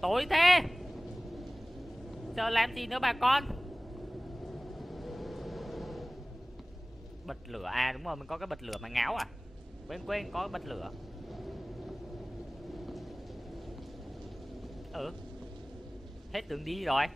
Tối thế! Giờ làm gì nữa bà con? Bật lửa à đúng rồi, mình có cái bật lửa mà ngáo à? Quên quên, có cái bật lửa. Ừ. Hết đường đi rồi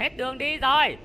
hết đường đi rồi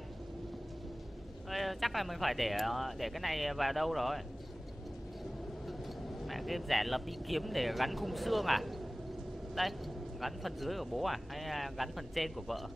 chắc là mình phải để để cái này vào đâu rồi? Mẹ, cái rẻ lập đi kiếm để gắn khung xương à? Đây, gắn phần dưới của bố à? Hay à, gắn phần trên của vợ?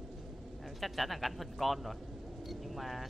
Chắc chắn là gắn phần con rồi. Nhưng mà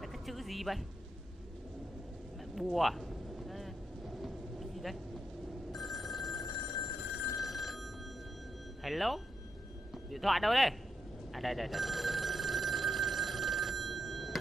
cái chữ gì vậy? Mẹ, bùa à gì đây hello? Điện thoại đâu đây? À đây đây đây.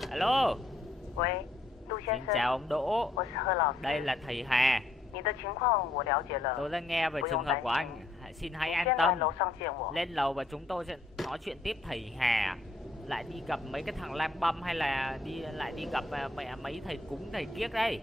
Hello, xin chào ông đỗ. Đây là thầy hà. Tôi đã nghe về trường hợp của anh. Xin hãy an tâm. lên lầu và chúng tôi sẽ nói chuyện tiếp thầy hà. Lại đi gặp mấy cái thằng lam băm hay là đi lại đi gặp à, mẹ mấy thầy cúng thầy kiếc đây?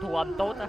Thu âm tốt á.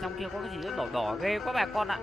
Trong kia có cái gì đó đỏ đỏ ghê quá bà con ạ.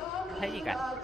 Không thấy gì cả.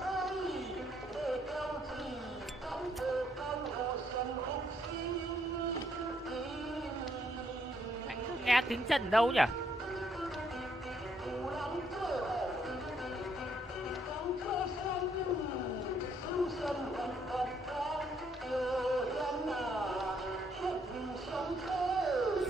Anh nghe tiếng chân đâu nhỉ?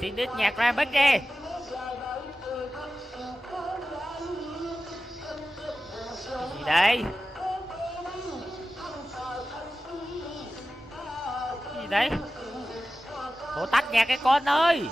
Xin đứt nhạc ra bớt đi. Gì đây? Gì đây, Thôi tắt nhạc cái con ơi.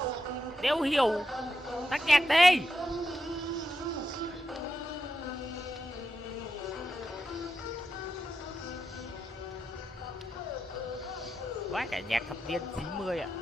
Đéo hiểu Tắt nhạc đi. Quá cả nhạc thập niên 90 ạ.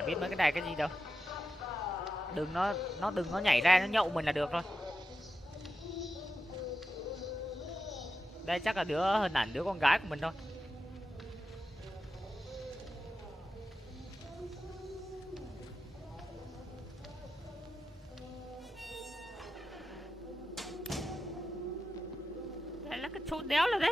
Chả biết mấy cái này cái gì đâu. Đừng, nó Nó đừng nó nhảy ra, nó nhậu mình là được thôi Đây chắc là đứa, hình ảnh đứa con gái của mình thôi.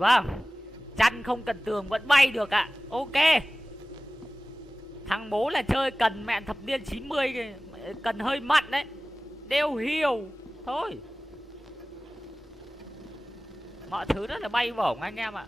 Vâng Chăn không cần tường vẫn bay được ạ. Ok. Thằng bố là chơi cần mẹ thập niên 90 Cần hơi mặn đấy. Đeo hiểu. Thôi. Mọi thứ rất là bay bổng anh em ạ.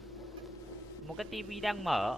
Một cái tivi đang mở.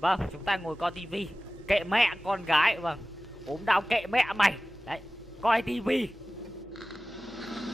Vâng chúng ta ngồi coi tivi. Kệ mẹ con gái Vâng. Ốm đau kệ mẹ mày. Đấy, coi tivi.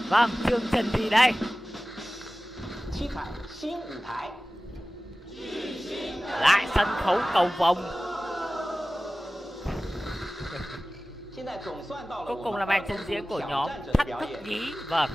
Vâng chương trình gì đây. 七彩新舞台， Lại sân khấu cầu vồng 现在总算到了 Cuối 我 cùng 们 là 儿 màn trình 童 diễn của 挑 nhóm 战者的 Thách 表 thức 演， nhí Vâng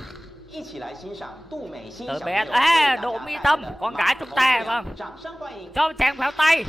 一起来欣赏杜美心 Tớ 小 bé 朋友 à, 为大 Đỗ 家 Mỹ 带 Tâm 来的 con 马 gái 头 chúng ta 表 vâng 演掌声欢迎。 cho một tràng pháo tay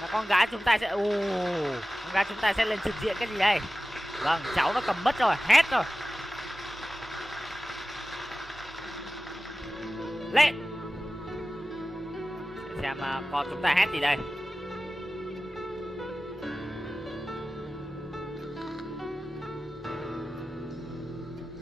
và con gái chúng ta sẽ ù con gái chúng ta sẽ lên trình diện cái gì đây vâng cháu nó cầm mất rồi hét rồi Lên. Để xem à, con chúng ta hát gì đây?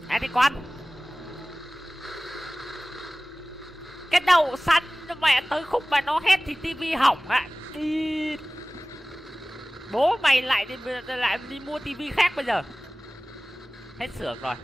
Hát đi con. Cái đầu xanh mẹ tới khúc mà nó hét thì tivi hỏng ạ. Đi. Bố mày lại đi lại đi mua tivi khác bây giờ. Hết xưởng rồi.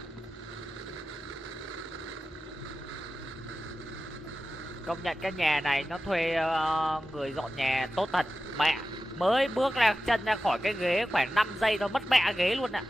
Công nhận cái nhà này nó thuê uh, người dọn nhà tốt thật. Mẹ mới bước ra chân ra khỏi cái ghế khoảng 5 giây nó mất mẹ ghế luôn ạ.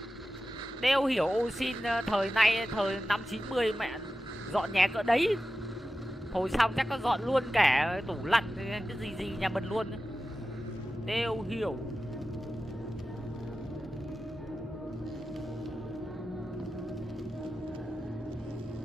Đeo hiểu ô xin ờ, thời nay thời năm 90 mẹ dọn nhà cỡ đấy. Hồi xong chắc có dọn luôn cả tủ lạnh cái gì gì nhà mình luôn. Đeo hiểu.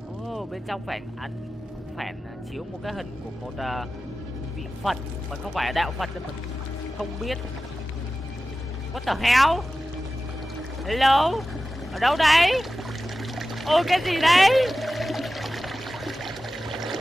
Ồ, bên trong phải ăn phản à, chiếu một cái hình của một uh, vị Phật mà không phải đạo Phật nên mình không biết. What the hell? Hello? Ở đâu đấy? Ôi cái gì đấy?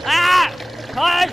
À! Thôi!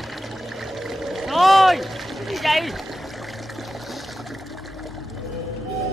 Thôi! Cái gì vậy?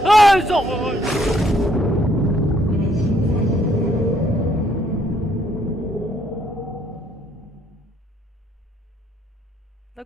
Ôi dồi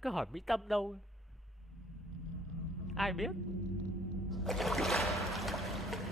cứ hỏi Mỹ Tâm đâu. Ai biết?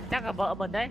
Chắc là vợ mình đấy.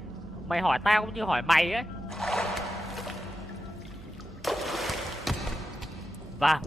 Mày hỏi tao cũng như hỏi mày ấy. Và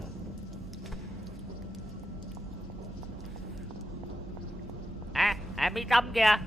à, à mỹ tâm kìa.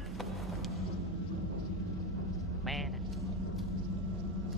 Mẹ này.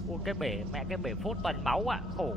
Ui, cái bể, mẹ cái bể phốt toàn máu ạ à. khổ.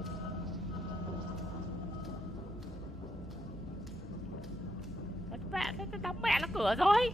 Nó đóng mẹ nó cửa rồi.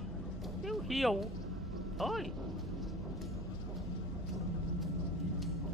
Thiếu hiểu. Thôi.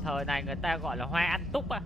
Thời này người ta gọi là hoa ăn túc à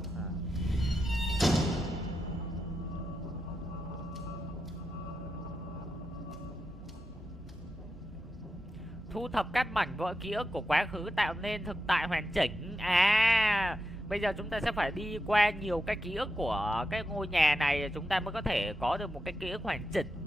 Thu thập các mảnh vỡ ký ức của quá khứ tạo nên thực tại hoàn chỉnh. À Bây giờ chúng ta sẽ phải đi qua nhiều cái ký ức của cái ngôi nhà này, Chúng ta mới có thể có được một cái ký ức hoàn chỉnh.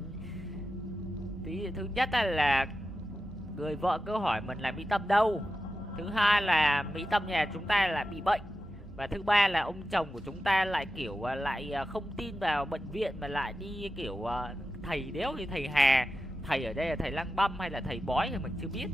Tí, Thứ nhất là Người vợ cứ hỏi mình là Mỹ Tâm đâu. Thứ hai là Mỹ Tâm nhà chúng ta là bị bệnh. Và thứ ba là ông chồng của chúng ta lại kiểu à, lại à, không tin vào bệnh viện Mà lại đi kiểu à, thầy đéo như thầy Hà. Thầy ở đây là thầy lăng băm hay là thầy bói thì mình chưa biết.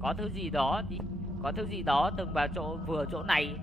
Có thứ gì đó thì Có thứ gì đó từng vào chỗ vừa chỗ này.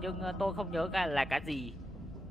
Nhưng tôi không nhớ là cái gì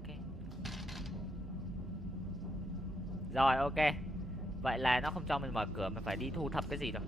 okay. Rồi ok. Vậy là nó không cho mình mở cửa Mình phải đi thu thập cái gì rồi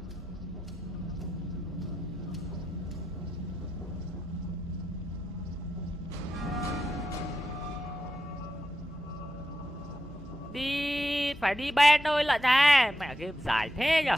Đi Phải đi ban thôi lận à Mẹ game dài thế nhở?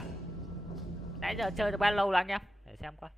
Nãy giờ chơi được bao lâu rồi anh em? Để xem coi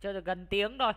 Chơi được gần tiếng rồi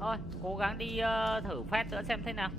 Thôi cố gắng đi uh, thử phép nữa xem thế nào.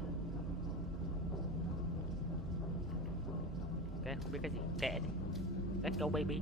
Ok không biết cái gì kệ đi. Let's go baby.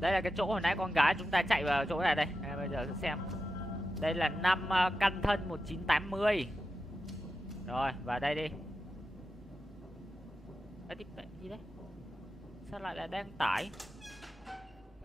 Đây là cái chỗ hồi nãy con gái chúng ta chạy vào chỗ này đây. À, bây giờ xem. Đây là năm à, căn thân 1980 rồi vào đây đi. Đấy, gì đấy? Sao lại là đang tải?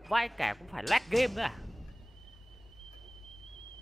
Vai cả cũng phải lag game nữa à?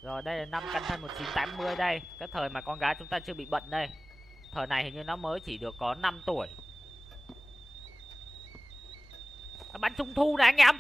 Rồi đây là năm căn thân 1980 đây. Cái thời mà con gái chúng ta chưa bị bận đây. Thời này hình như nó mới chỉ được có 5 tuổi bánh trung thu này anh em.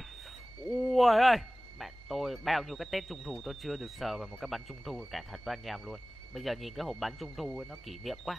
Ui ơi. Mẹ tôi, bao nhiêu cái tết trung thu tôi chưa được sờ vào một cái bánh trung thu cả thật với anh em luôn. Bây giờ nhìn cái hộp bánh trung thu nó kỷ niệm quá.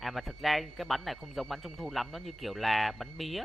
À mà thực ra cái bánh này không giống bánh trung thu lắm, nó như kiểu là bánh mía.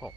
Hộp.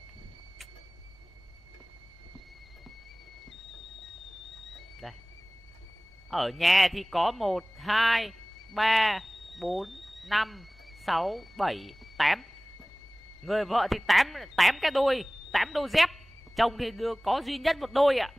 đây. Ở nhà thì có một, hai, ba, bốn, năm, sáu, bảy, tám. Người vợ thì tám tám cái đôi, tám đôi dép. Chồng thì được có duy nhất một đôi ạ.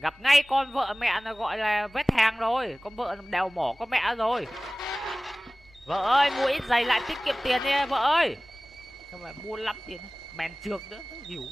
Gặp ngay con vợ mẹ là gọi là vết hàng rồi, Con vợ đèo mỏ con mẹ rồi. Vợ ơi, mua ít giày lại tiết kiệm tiền đi, vợ ơi. Không phải mua lắm tiền mèn trượt nữa hiểu.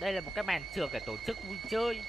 Đây là một cái màn trượt để tổ chức vui chơi.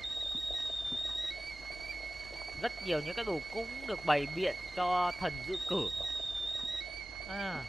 Rất nhiều những cái đồ cúng được bày biện cho thần dự cử à.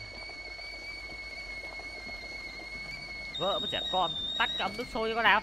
vợ với trẻ con tắt cái ấm nước sôi có nào.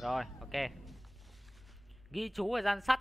Rồi ok. Ghi chú về gian sắt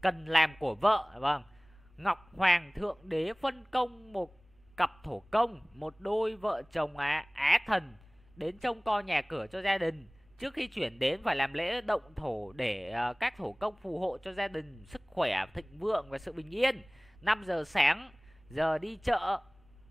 cần làm của vợ vâng. Ngọc hoàng thượng đế phân công một cặp thổ công một đôi vợ chồng á, á thần đến trông coi nhà cửa cho gia đình. Trước khi chuyển đến phải làm lễ động thổ để uh, các thổ công phù hộ cho gia đình sức khỏe thịnh vượng và sự bình yên. 5 giờ sáng giờ đi chợ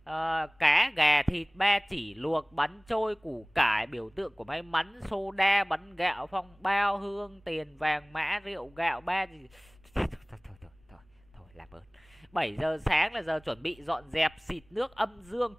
uh, cá gà thịt ba chỉ luộc bánh trôi củ cải. Biểu tượng của may mắn soda bánh gạo phong bao hương tiền vàng mã rượu gạo ba gì. Thôi thôi thôi thôi thôi, thôi làm ơn. 7 giờ sáng là giờ chuẩn bị dọn dẹp xịt nước âm dương.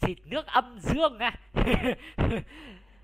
Xịt nước âm dương à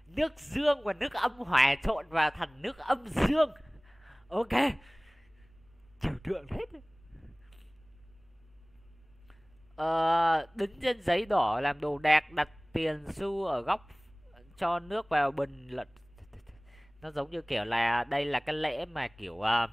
nước dương và nước âm hòa trộn vào thành nước âm dương. Ok. Chịu đựng hết. Ờ, đính trên giấy đỏ làm đồ đạc đặt tiền xu ở góc cho nước vào bình lật nó giống như kiểu là đây là cái lễ mà kiểu uh,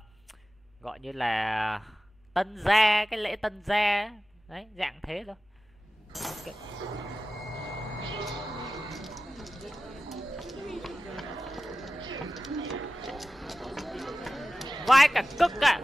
gọi như là tân gia cái lễ tân gia đấy dạng thế thôi. Okay. vai cả cức à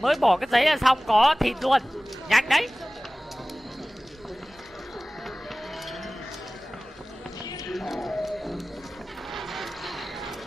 mới bỏ cái giấy ra xong có thịt luôn. Nhanh đấy.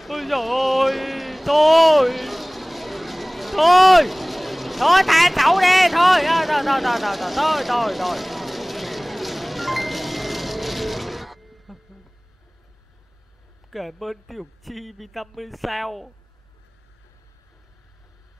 Ôi trời ơi Thôi. Thôi. Thôi thả cậu đi. Thôi. À, thôi thôi thôi thôi thôi thôi thôi thôi Cảm ơn Tiểu Chi vì 50 sao.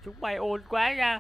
Chúng mày ồn quá nha.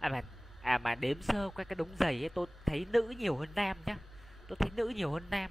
À mà À mà đếm sơ qua cái đống giày ấy, Tôi thấy nữ nhiều hơn nam nhá. Tôi thấy nữ nhiều hơn nam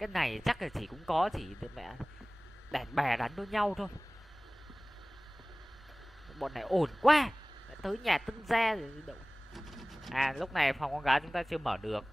cái này chắc là chỉ cũng có chỉ mẹ đàn bè đánh với nhau thôi. Bọn này ổn quá. Tới nhà tân gia rồi đậu. À lúc này phòng con gái chúng ta chưa mở được.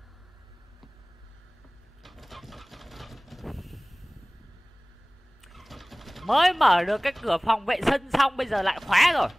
Mới mở được cái cửa phòng vệ sinh xong, bây giờ lại khóa rồi.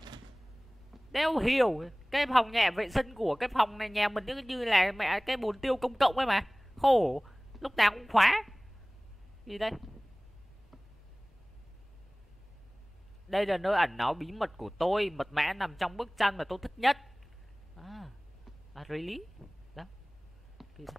Đeo hiểu, cái phòng nhà vệ sinh của cái phòng này, nhà mình như như là mẹ cái bồn tiêu công cộng ấy mà. Khổ lúc nào cũng khóa. Gì đây? Đây là nơi ẩn náu bí mật của tôi mật mã nằm trong bức tranh mà tôi thích nhất. À, à really? Dạ. Đó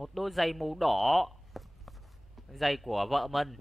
một đôi giày màu đỏ giày của vợ mình.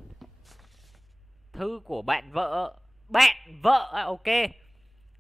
Thư của bạn vợ. Bạn vợ à, ok.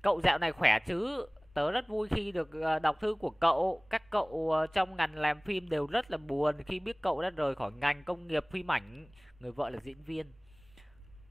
Cậu dạo này khỏe chứ? Tớ rất vui khi được ờ, đọc thư của cậu. Các cậu ờ, trong ngành làm phim đều rất là buồn khi biết cậu đã rời khỏi ngành công nghiệp phim ảnh. Người vợ là diễn viên.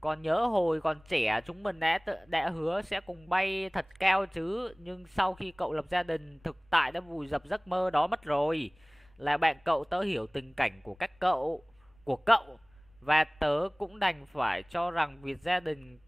Còn nhớ hồi còn trẻ chúng mình đã tự, đã hứa sẽ cùng bay thật cao chứ. Nhưng sau khi cậu lập gia đình thực tại đã vùi dập giấc mơ đó mất rồi. Là bạn cậu tớ hiểu tình cảnh của các cậu của cậu. Và tớ cũng đành phải cho rằng việc gia đình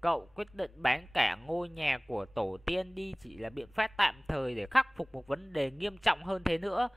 cậu quyết định bán cả ngôi nhà của tổ tiên đi, chỉ là biện pháp tạm thời để khắc phục một vấn đề nghiêm trọng hơn thế nữa.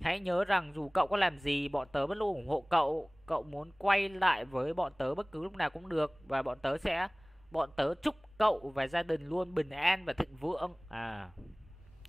Hãy nhớ rằng dù cậu có làm gì, bọn tớ vẫn luôn ủng hộ cậu. Cậu muốn quay lại với bọn tớ bất cứ lúc nào cũng được, và bọn tớ sẽ, bọn tớ chúc cậu và gia đình luôn bình an và thịnh vượng. À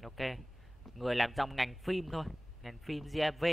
ok. Người làm trong ngành phim thôi, ngành phim GAV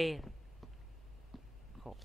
Khổ.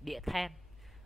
địa than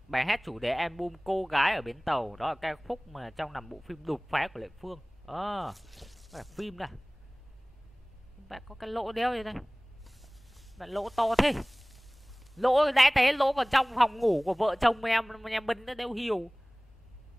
bài hát chủ đề album cô gái ở bến tàu đó là ca khúc mà trong nằm bộ phim đục phá của lệ phương. Ờ à, là phim này bạn có cái lỗ đeo gì đây bạn lỗ to thế. Lỗ đã thế lỗ còn trong phòng ngủ của vợ chồng em nhà mình nó đều hiểu.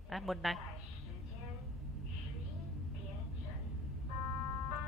À, mình này.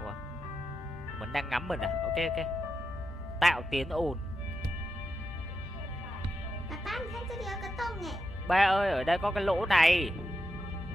Ủa? mình đang ngắm mình à? Ok ok. Tạo tiếng ồn ba ơi ở đây có cái lỗ này.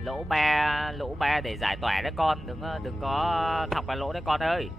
Lỗ ba lỗ ba để giải tỏa đấy con. Đừng đừng có thọc vào lỗ đấy con ơi.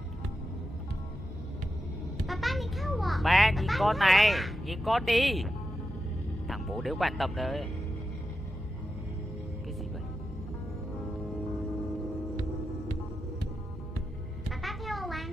Ba nhìn con này nhìn con đi. Thằng bố đều quan tâm đấy cái gì vậy?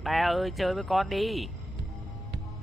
Ba ơi chơi với con đi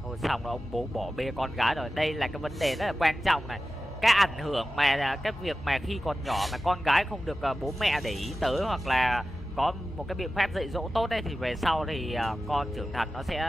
thôi xong rồi ông bố bỏ bê con gái rồi. Đây là cái vấn đề rất là quan trọng này. Cái ảnh hưởng mà cái việc mà khi còn nhỏ mà con gái không được uh, bố mẹ để ý tới hoặc là có một cái biện pháp dạy dỗ tốt đấy thì về sau thì uh, con trưởng thành nó sẽ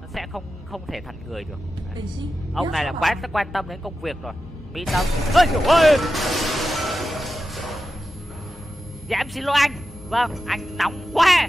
nó sẽ không không thể thành người được. Ông này là quá quan tâm đến công việc rồi. Mỹ tâm ơi trời ơi! Dạ em xin lỗi anh. Vâng anh nóng quá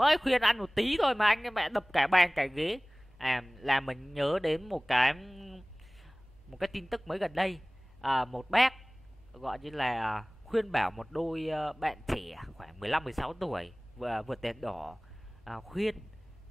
mới khuyên anh một tí thôi mà anh mẹ đập cả bàn cả ghế. À là mình nhớ đến một cái một cái tin tức mới gần đây. À, một bác gọi như là khuyên bảo một đôi ờ, bạn trẻ khoảng 15 16 tuổi vừa vượt đèn đỏ à, khuyên.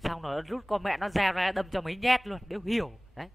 Xong nó rút con mẹ nó ra ra đâm cho mấy nhát luôn đều hiểu. Đấy.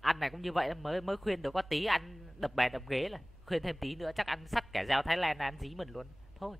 Ăn này cũng như vậy mới mới khuyên được có tí ăn đập bàn đập ghế là khuyên thêm tí nữa chắc ăn sắt cả dao thái lan ăn dí mình luôn. Thôi.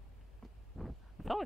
Thôi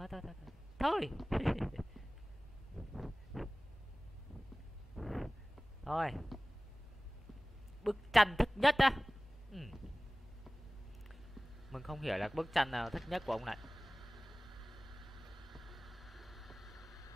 thôi thôi thôi thôi. Thôi. Bức tranh thích nhất á. Ừ. mình không hiểu là bức tranh nào thích nhất của ông này.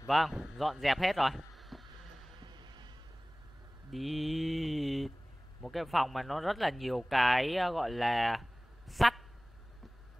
Vâng dọn dẹp hết rồi. Đi. Một cái phòng mà nó rất là nhiều cái ờ, gọi là, sắt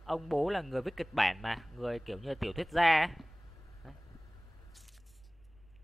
ông bố là người viết kịch bản mà, người kiểu như tiểu thuyết gia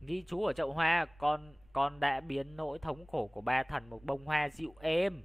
ghi chú ở chậu hoa, con con đã biến nỗi thống khổ của ba thần một bông hoa dịu êm.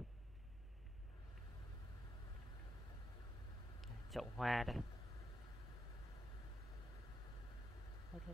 Chậu hoa đây.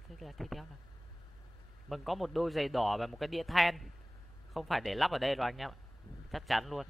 Thế là thế mình có một đôi giày đỏ và một cái đĩa than. Không phải để lắp ở đây rồi anh em chắc chắn luôn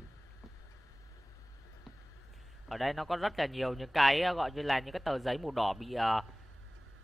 ở đây nó có rất là nhiều những cái ờ, gọi như là những cái tờ giấy màu đỏ bị uh,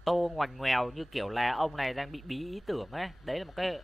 tô ngoằn ngoèo như kiểu là ông này đang bị bí ý tưởng ấy. Đấy là một cái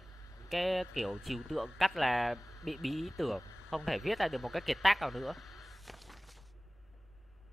cái kiểu trừu tượng cắt là bị bí ý tưởng không thể viết ra được một cái kiệt tác nào nữa.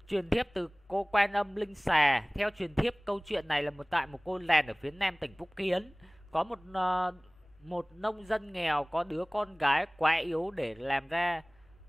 Truyền thiếp từ cô quan âm linh xà. Theo truyền thiếp câu chuyện này là một tại một cô làng ở phía nam tỉnh phúc kiến. Có một uh, một nông dân nghèo có đứa con gái quá yếu để làm ra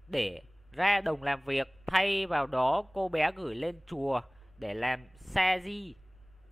để ra đồng làm việc thay vào đó cô bé gửi lên chùa để làm sa di.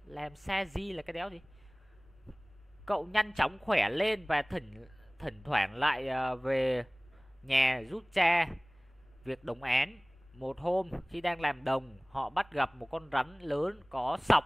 Làm sa di là cái đéo gì? Cậu nhanh chóng khỏe lên và thỉnh thỉnh thoảng lại uh, về nhà giúp cha. Việc đồng án một hôm khi đang làm đồng họ bắt gặp một con rắn lớn có sọc.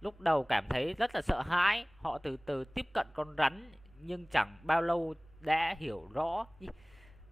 Lúc đầu cảm thấy rất là sợ hãi họ từ từ tiếp cận con rắn nhưng chẳng bao lâu đã hiểu rõ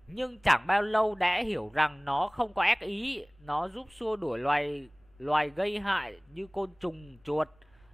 nhưng chẳng bao lâu đã hiểu rằng nó không có ác ý. Nó giúp xua đuổi loài loài gây hại như côn trùng, chuột,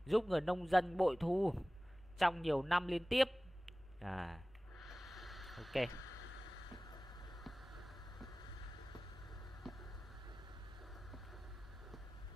giúp người nông dân bội thu trong nhiều năm liên tiếp. À ok.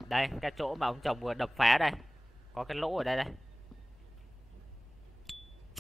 Đây, cái chỗ mà ông chồng vừa đập phá đây. Có cái lỗ ở đây đây.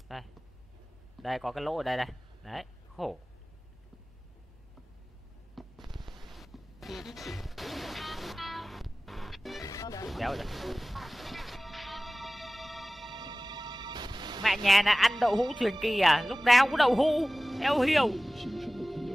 Đây. Đây, có cái lỗ ở đây đây. Đấy, khổ. Đéo rồi. Mẹ nhà là ăn đậu hũ truyền kỳ à? Lúc nào cũng đậu hũ eo hiểu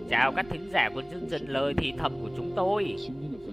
chào các thính giả của chương trình lời thì thầm của chúng tôi.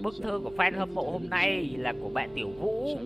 Bức thư của fan hâm mộ hôm nay là của bạn tiểu vũ.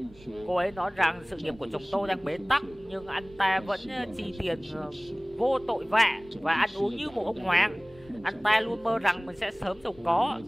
Cô ấy nói rằng sự nghiệp của chồng tôi đang bế tắc, nhưng anh ta vẫn ờ, chi tiền ờ, vô tội vạ và ăn uống như một ông hoàng. Anh ta luôn mơ rằng mình sẽ sớm giàu có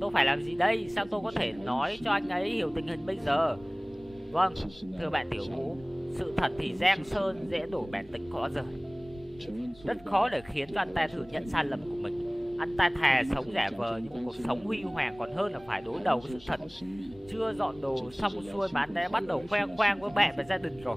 tôi phải làm gì đây sao tôi có thể nói cho anh ấy hiểu tình hình bây giờ? Vâng thưa bạn tiểu vũ sự thật thì giang sơn dễ đổi bản tính khó rời. Rất khó để khiến cho anh ta thừa nhận sai lầm của mình. Anh ta thà sống giả vờ như một cuộc sống huy hoàng còn hơn là phải đối đầu với sự thật. Chưa dọn đồ xong xuôi mà anh đã bắt đầu khoe khoang với bạn và gia đình rồi.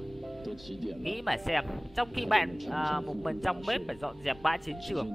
Nghĩ mà xem trong khi bạn à, một mình trong bếp phải dọn dẹp bãi chiến trường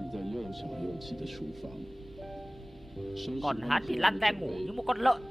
còn hắn thì lăn ra ngủ như một con lợn.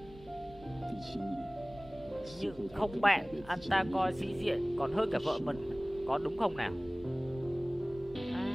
Nhưng không bạn anh ta coi sĩ diện còn hơn cả vợ mình. Có đúng không nào? À.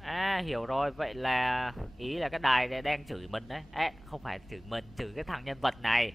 à. Hiểu rồi, vậy là ý là cái đài này đang chửi mình đấy. Ê, không phải chửi mình, chửi cái thằng nhân vật này.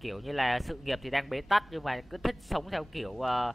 Kiểu như là sự nghiệp thì đang bế tắc nhưng mà cứ thích sống theo kiểu uh,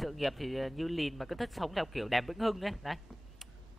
sự nghiệp thì ờ, như lìn mà cứ thích sống theo kiểu đàm vĩnh hưng đấy. Đấy.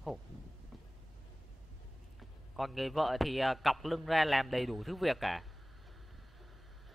Khổ. Còn người vợ thì ờ, cọc lưng ra làm đầy đủ thứ việc cả.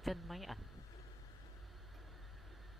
Chân máy ảnh.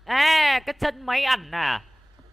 À, cái chân máy ảnh à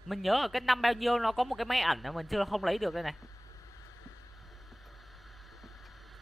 mình nhớ ở cái năm bao nhiêu nó có một cái máy ảnh mà mình chưa không lấy được đây này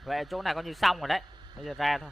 vậy chỗ này coi như xong rồi đấy bây giờ ra thôi